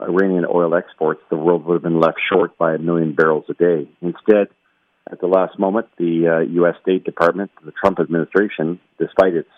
Iranian oil exports, the world would have been left short by a million barrels a day. Instead, at the last moment, the U.S. State Department, the Trump administration, despite its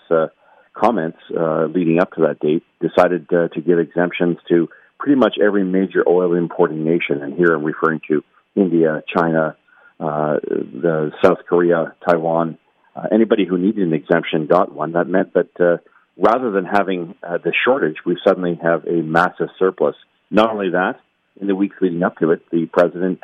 comments uh, leading up to that date, decided uh, to give exemptions to pretty much every major oil importing nation. And here I'm referring to India, China, uh, the South Korea, Taiwan. Uh, anybody who needed an exemption got one. That meant that uh, rather than having uh, the shortage, we suddenly have a massive surplus. Not only that, in the weeks leading up to it, the president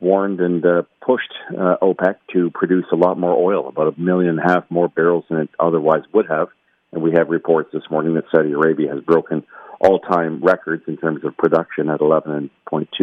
warned and uh, pushed uh, OPEC to produce a lot more oil, about a million and a half more barrels than it otherwise would have. And we have reports this morning that Saudi Arabia has broken all-time records in terms of production at 11.2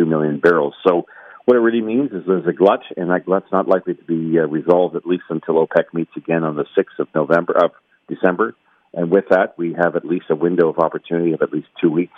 million barrels. So what it really means is there's a glut, and that glut's not likely to be uh, resolved at least until OPEC meets again on the 6th of November of December. And with that, we have at least a window of opportunity of at least two weeks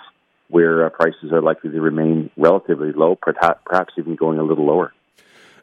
where uh, prices are likely to remain relatively low, perhaps even going a little lower.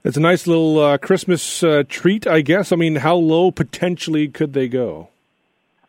It's a nice little uh, Christmas uh, treat, I guess. I mean, how low potentially could they go?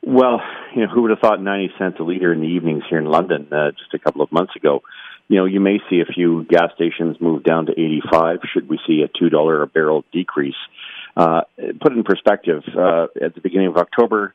Well, you know, who would have thought 90 cents a liter in the evenings here in London uh, just a couple of months ago? You know, you may see a few gas stations move down to 85 should we see a $2 a barrel decrease. Uh, put in perspective, uh, at the beginning of October,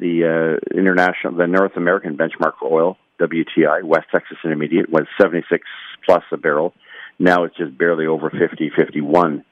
the uh, international, the North American benchmark for oil, WTI, West Texas Intermediate, was 76 plus a barrel. Now it's just barely over 50, 51.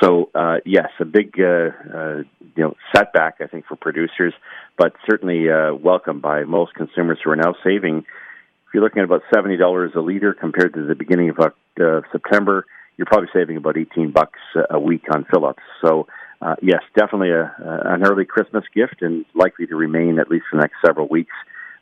So uh, yes, a big uh, uh, you know setback I think for producers, but certainly uh, welcome by most consumers who are now saving. If you're looking at about seventy dollars a liter compared to the beginning of uh, September, you're probably saving about eighteen bucks a week on fill-ups. So uh, yes, definitely a, an early Christmas gift and likely to remain at least the next several weeks.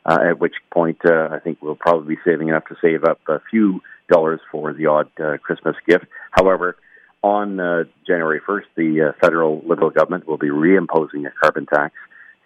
Uh, at which point, uh, I think we'll probably be saving enough to save up a few dollars for the odd uh, Christmas gift. However, on uh, January 1st, the uh, federal Liberal government will be reimposing a carbon tax.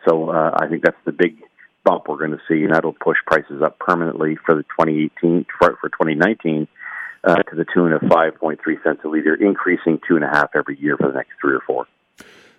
So uh, I think that's the big bump we're going to see, and that'll push prices up permanently for the 2018 for, for 2019 uh, to the tune of 5.3 cents a liter, increasing two and a half every year for the next three or four.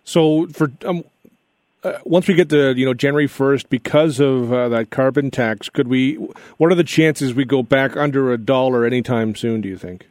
So for um, uh, once we get to you know January first, because of uh, that carbon tax, could we? What are the chances we go back under a dollar anytime soon? Do you think?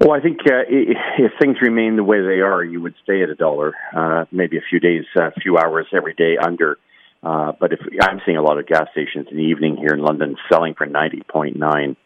Well, I think uh, if things remain the way they are, you would stay at a dollar, uh, maybe a few days, a few hours every day under. Uh, but if I'm seeing a lot of gas stations in the evening here in London selling for ninety point nine,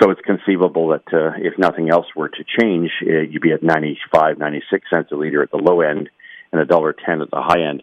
so it's conceivable that uh, if nothing else were to change, uh, you'd be at 95, 96 cents a liter at the low end and a dollar ten at the high end.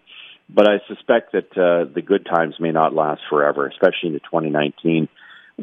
But I suspect that uh, the good times may not last forever, especially into 2019.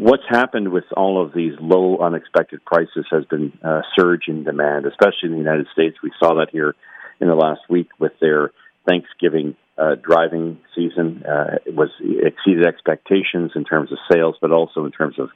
What's happened with all of these low unexpected prices has been a uh, surge in demand, especially in the United States. We saw that here in the last week with their Thanksgiving uh, driving season. Uh, it was exceeded expectations in terms of sales, but also in terms of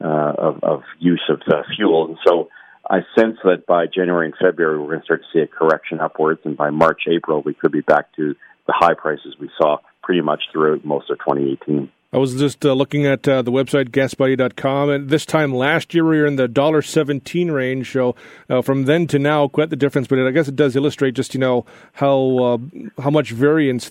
uh, of, of use of uh, fuel. And so I sense that by January and February, we're going to start to see a correction upwards. And by March, April, we could be back to the high prices we saw pretty much throughout most of 2018. I was just uh, looking at uh, the website gasbuddy.com, and this time last year we were in the dollar seventeen range. So uh, from then to now, quite the difference. But I guess it does illustrate just you know how uh, how much variance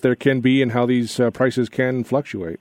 there can be and how these uh, prices can fluctuate.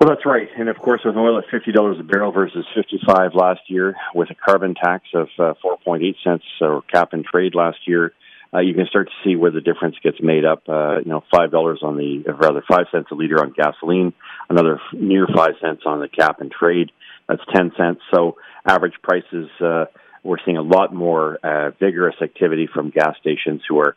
Well, that's right. And of course, with oil at $50 a barrel versus 55 last year, with a carbon tax of uh, 4.8 cents or cap and trade last year, uh, you can start to see where the difference gets made up. Uh, you know, five dollars on the, rather, five cents a liter on gasoline, another near five cents on the cap and trade. That's ten cents. So average prices, uh, we're seeing a lot more uh, vigorous activity from gas stations who are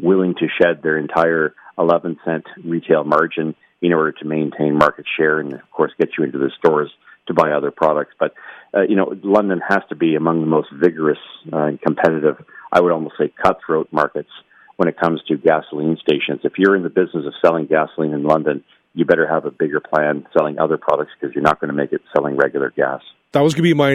willing to shed their entire 11 cent retail margin in order to maintain market share and, of course, get you into the stores to buy other products. But, uh, you know, London has to be among the most vigorous uh, and competitive, I would almost say cutthroat markets when it comes to gasoline stations. If you're in the business of selling gasoline in London, you better have a bigger plan selling other products because you're not going to make it selling regular gas. That was going to be my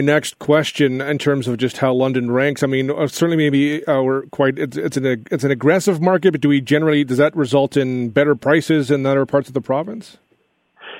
next question in terms of just how London ranks. I mean, uh, certainly maybe uh, we're quite it's, it's an it's an aggressive market, but do we generally does that result in better prices in other parts of the province?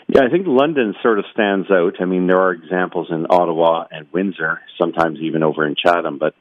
Yeah, I think London sort of stands out. I mean, there are examples in Ottawa and Windsor, sometimes even over in Chatham, but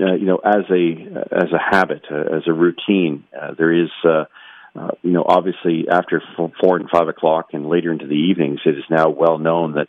uh, you know, as a as a habit, uh, as a routine, uh, there is. Uh, uh, you know, obviously after four and five o'clock and later into the evenings, it is now well known that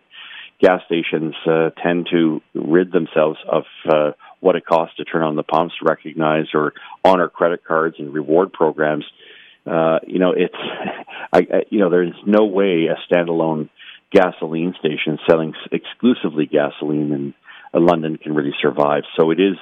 gas stations uh, tend to rid themselves of uh, what it costs to turn on the pumps, recognize or honor credit cards and reward programs. Uh, you know, it's, I, I, you know, there's no way a standalone gasoline station selling exclusively gasoline in London can really survive. So it is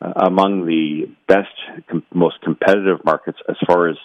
among the best, com- most competitive markets as far as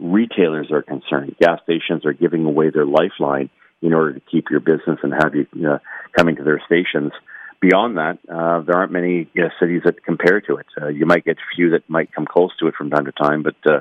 retailers are concerned. Gas stations are giving away their lifeline in order to keep your business and have you, you know, coming to their stations. Beyond that, uh, there aren't many you know, cities that compare to it. Uh, you might get a few that might come close to it from time to time, but uh,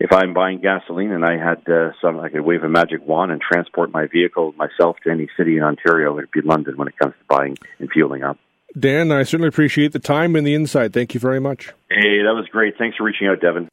if I'm buying gasoline and I had uh, some, I could wave a magic wand and transport my vehicle myself to any city in Ontario. It'd be London when it comes to buying and fueling up. Dan, I certainly appreciate the time and the insight. Thank you very much. Hey, that was great. Thanks for reaching out, Devon.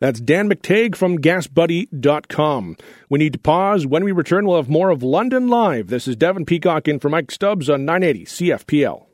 That's Dan McTeague from GasBuddy.com. We need to pause. When we return, we'll have more of London Live. This is Devon Peacock in for Mike Stubbs on 980 CFPL.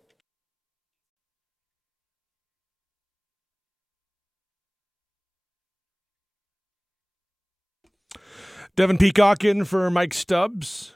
Devon Peacock in for Mike Stubbs.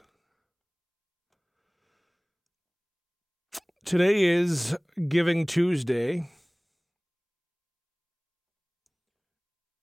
Today is Giving Tuesday.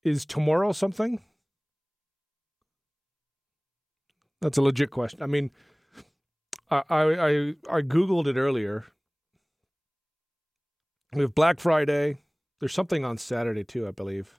Is tomorrow something? That's a legit question. I mean, I I I googled it earlier. We have Black Friday. There's something on Saturday too, I believe.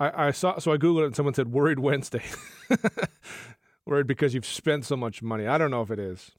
I, I saw so I googled it and someone said worried Wednesday. worried because you've spent so much money. I don't know if it is.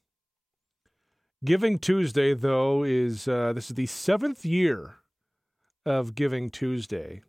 Giving Tuesday though is uh, this is the seventh year of Giving Tuesday.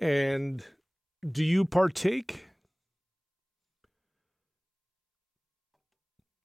And do you partake?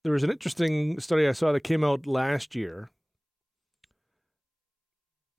There was an interesting study I saw that came out last year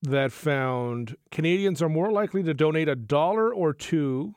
that found Canadians are more likely to donate a dollar or two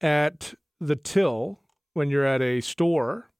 at the till when you're at a store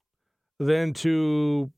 than to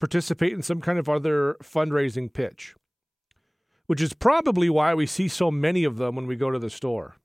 participate in some kind of other fundraising pitch which is probably why we see so many of them when we go to the store.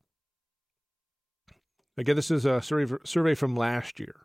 Again, this is a survey from last year.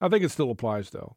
I think it still applies, though.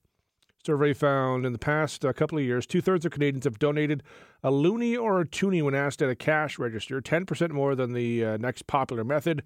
Survey found in the past uh, couple of years, two thirds of Canadians have donated a loonie or a toonie when asked at a cash register, 10% more than the uh, next popular method,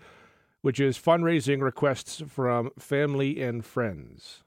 which is fundraising requests from family and friends.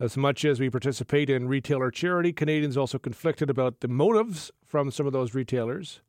As much as we participate in retailer charity, Canadians also conflicted about the motives from some of those retailers.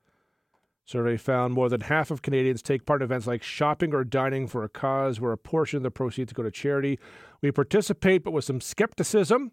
Survey found more than half of Canadians take part in events like shopping or dining for a cause where a portion of the proceeds go to charity. We participate, but with some skepticism.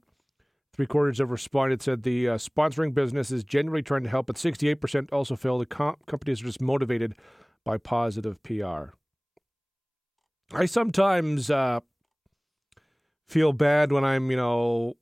Three quarters of respondents said the uh, sponsoring business is genuinely trying to help, but 68% also feel the companies are just motivated by positive PR. I sometimes uh, feel bad when I'm, you know,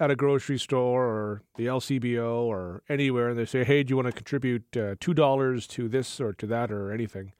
at a grocery store or the LCBO or anywhere, and they say, "Hey, do you want to contribute uh, two dollars to this or to that or anything?"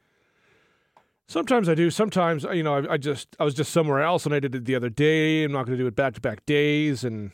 Sometimes I do. Sometimes, you know, I, I, just I was just somewhere else and I did it the other day. I'm not going to do it back to back days, and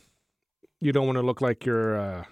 you don't want to look like you're uh,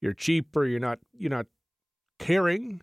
you're cheap or you're not you're not caring.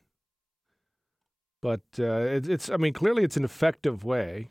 But uh, it, it's I mean, clearly it's an effective way.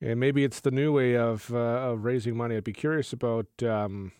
And maybe it's the new way of uh, of raising money. I'd be curious about um,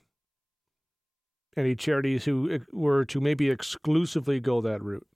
any charities who were to maybe exclusively go that route.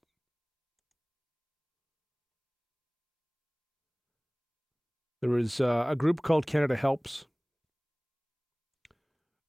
There was uh, a group called Canada Helps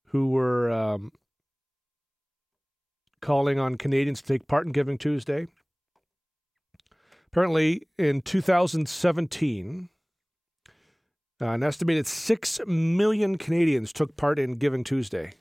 who were um, calling on Canadians to take part in Giving Tuesday. Apparently, in 2017, uh, an estimated 6 million Canadians took part in Giving Tuesday.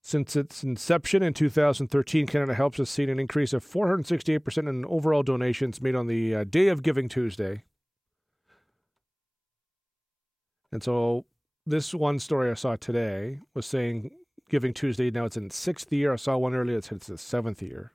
Since its inception in 2013, Canada Helps has seen an increase of 468% in overall donations made on the uh, day of Giving Tuesday. And so, this one story I saw today was saying Giving Tuesday, now it's in sixth year. I saw one earlier that said it's the seventh year.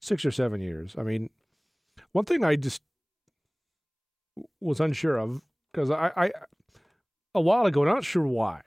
Six or seven years. I mean, one thing I just was unsure of because I, I a while ago, not sure why.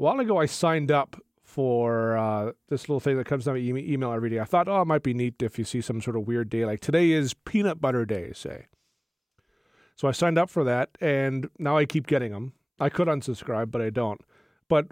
A while ago, I signed up for uh, this little thing that comes down my email every day. I thought, oh, it might be neat if you see some sort of weird day. Like today is peanut butter day, say. So I signed up for that, and now I keep getting them. I could unsubscribe, but I don't. But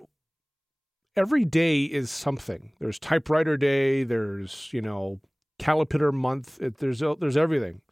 every day is something. There's typewriter day. There's you know caterpillar month. It, there's there's everything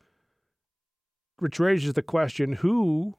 which raises the question who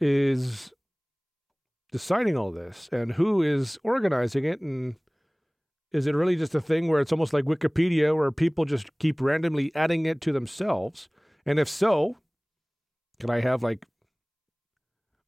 is deciding all this and who is organizing it and is it really just a thing where it's almost like Wikipedia where people just keep randomly adding it to themselves? And if so, Can I have like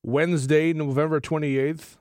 Wednesday, November 28th?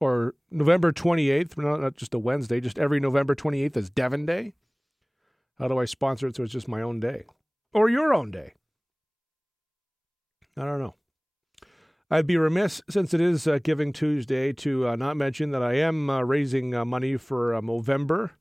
Or November 28th, not, just a Wednesday, just every November 28th is Devon Day? How do I sponsor it so it's just my own day? Or your own day? I don't know. I'd be remiss, since it is uh, Giving Tuesday, to uh, not mention that I am uh, raising uh, money for Movember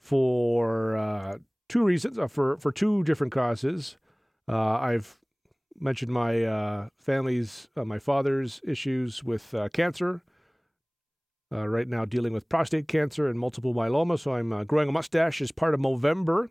for uh, two reasons, uh, for, for two different causes. I've mentioned my family's, my father's issues with cancer. right now, dealing with prostate cancer and multiple myeloma, so I'm growing a mustache as part of Movember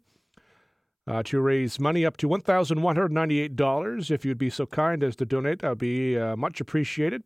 uh, to raise money up to $1,198. If you'd be so kind as to donate, that would be uh, much appreciated.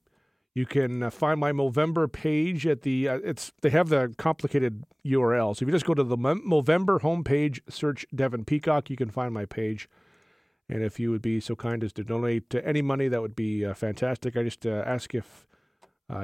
You can uh, find my Movember page at the uh, it's they have the complicated URL. So if you just go to the Movember homepage, search Devon Peacock, you can find my page. And if you would be so kind as to donate any money, that would be uh, fantastic. I just uh, ask if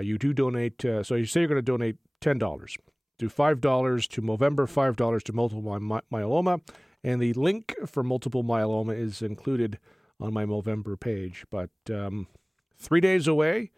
you do donate. so you say you're going to donate ten dollars, do five dollars to Movember, five dollars to multiple my- myeloma and the link for multiple myeloma is included on my Movember page. But um, three days away,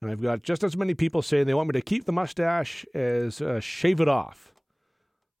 and I've got just as many people saying they want me to keep the mustache as uh, shave it off.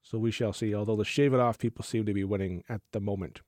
So we shall see, although the shave it off people seem to be winning at the moment.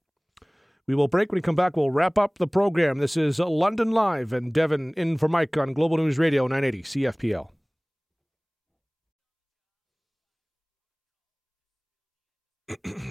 We will break. When we come back, we'll wrap up the program. This is London Live, and Devon in for Mike on Global News Radio 980 CFPL.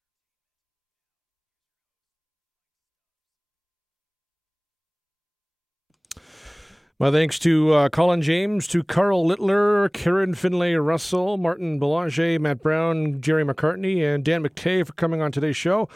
My thanks to uh, Colin James, to Karl Littler, Karen Finlay Russell, Martin Belanger, Matt Brown, Gerry Macartney, and Dan McTeague for coming on today's show.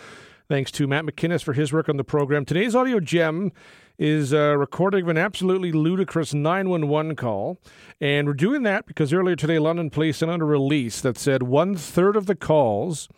Thanks to Matt McKinnis for his work on the program. Today's audio gem is a recording of an absolutely ludicrous 911 call. And we're doing that because earlier today, London Police sent out a release that said one third of the calls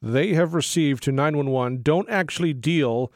they have received to 911 don't actually deal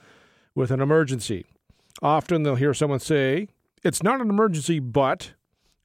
with an emergency. Often they'll hear someone say, it's not an emergency, but,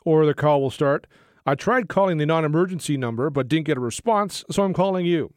or the call will start. I tried calling the non emergency number, but didn't get a response, so I'm calling you.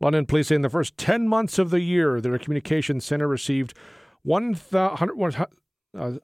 London police say in the first 10 months of the year, their communications center received 171,510 uh,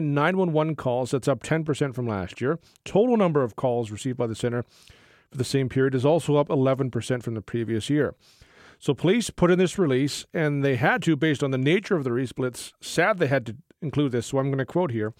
911 calls. That's up 10% from last year. Total number of calls received by the center for the same period is also up 11% from the previous year. So police put in this release, and they had to based on the nature of the release. Blitz sad they had to include this, so I'm going to quote here.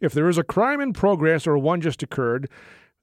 If there is a crime in progress or one just occurred,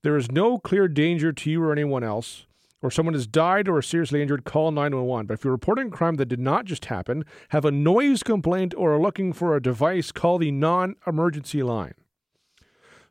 there is no clear danger to you or anyone else, or someone has died or is seriously injured, call 911. But if you're reporting a crime that did not just happen, have a noise complaint, or are looking for a device, call the non emergency line.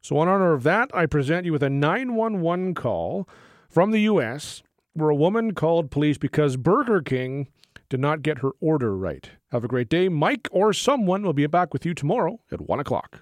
So, in honor of that, I present you with a 911 call from the U.S where a woman called police because Burger King did not get her order right. Have a great day. Mike or someone will be back with you tomorrow at 1 o'clock.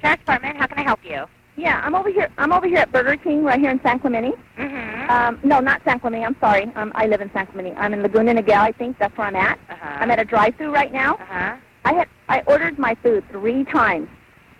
Sheriff's Department, how can I help you? Yeah, I'm over here. I'm over here at Burger King right here in San Clemente. Mm-hmm. Um, no, not San Clemente. I'm sorry. Um, I live in San Clemente. I'm in Laguna Niguel. I think that's where I'm at. Uh-huh. I'm at a drive-through right now. Uh-huh. I had I ordered my food three times.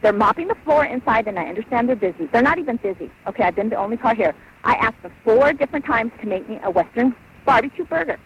They're mopping the floor inside, and I understand they're busy. They're not even busy. Okay, I've been the only car here. I asked them four different times to make me a Western barbecue burger.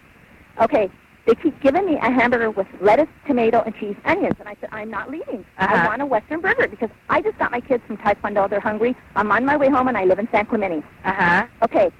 Okay, they keep giving me a hamburger with lettuce, tomato, and cheese, onions, and I said I'm not leaving. Uh-huh. I want a Western burger because I just got my kids from Taekwondo. They're hungry. I'm on my way home, and I live in San Clemente. Uh huh. Okay,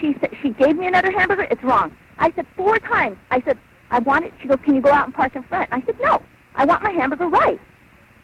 she said she gave me another hamburger. It's wrong. I said four times. I said I want it. She goes, Can you go out and park in front? I said No. I want my hamburger right.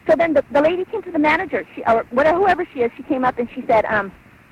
So then the, the lady came to the manager, she, or whatever, whoever she is, she came up and she said, um,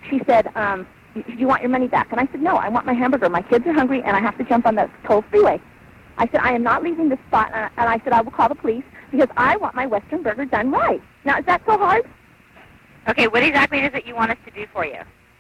she said, um, do you want your money back? And I said, no, I want my hamburger. My kids are hungry and I have to jump on the toll freeway. I said, I am not leaving this spot. And I said, I will call the police because I want my Western burger done right. Now, is that so hard? Okay, what exactly is it you want us to do for you?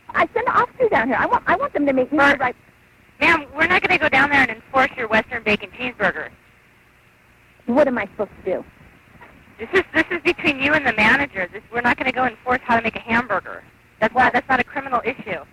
I send officers down here. I want, I want them to make me the right. Ma'am, we're not going to go down there and enforce your Western bacon cheeseburger. What am I supposed to do? This is this is between you and the manager. This, we're not going to go enforce how to make a hamburger. That's not that's not a criminal issue.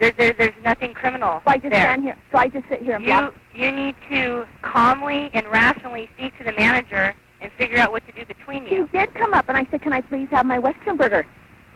There, there, there's nothing criminal So I just there. stand here. So I just sit here You block. you need to calmly and rationally speak to the manager and figure out what to do between you. She did come up and I said, can I please have my Western burger?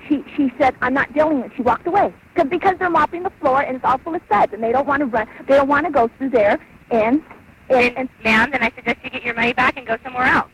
She she said, I'm not dealing with it. She walked away. Cause, because they're mopping the floor and it's all full of suds and they don't want to run. They don't want to go through there and And, and ma'am, then I suggest you get your money back and go somewhere else.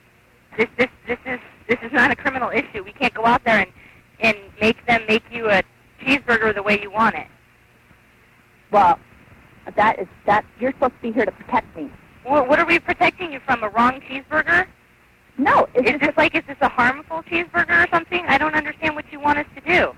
This this this is this is not a criminal issue. We can't go out there and and make them make you a cheeseburger the way you want it. Well, that is that you're supposed to be here to protect me. Well, what are we protecting you from? A wrong cheeseburger? No, it's Is this like is this a harmful cheeseburger or something? I don't understand what you want us to do.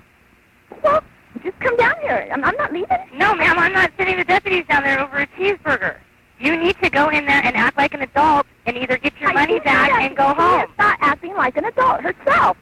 Well, just come down here. I'm, I'm not leaving. No, ma'am, I'm not sending the deputies down there over a cheeseburger. You need to go in there and act like an adult and either get your I money back and go home. has Not acting like an adult herself.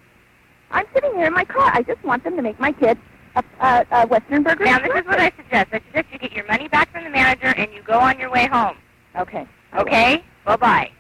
I'm sitting here in my car. I just want them to make my kid a, a, a Western burger. Now, this is what I suggest. I suggest you get your money back from the manager and you go on your way home. Okay. Okay? Bye bye.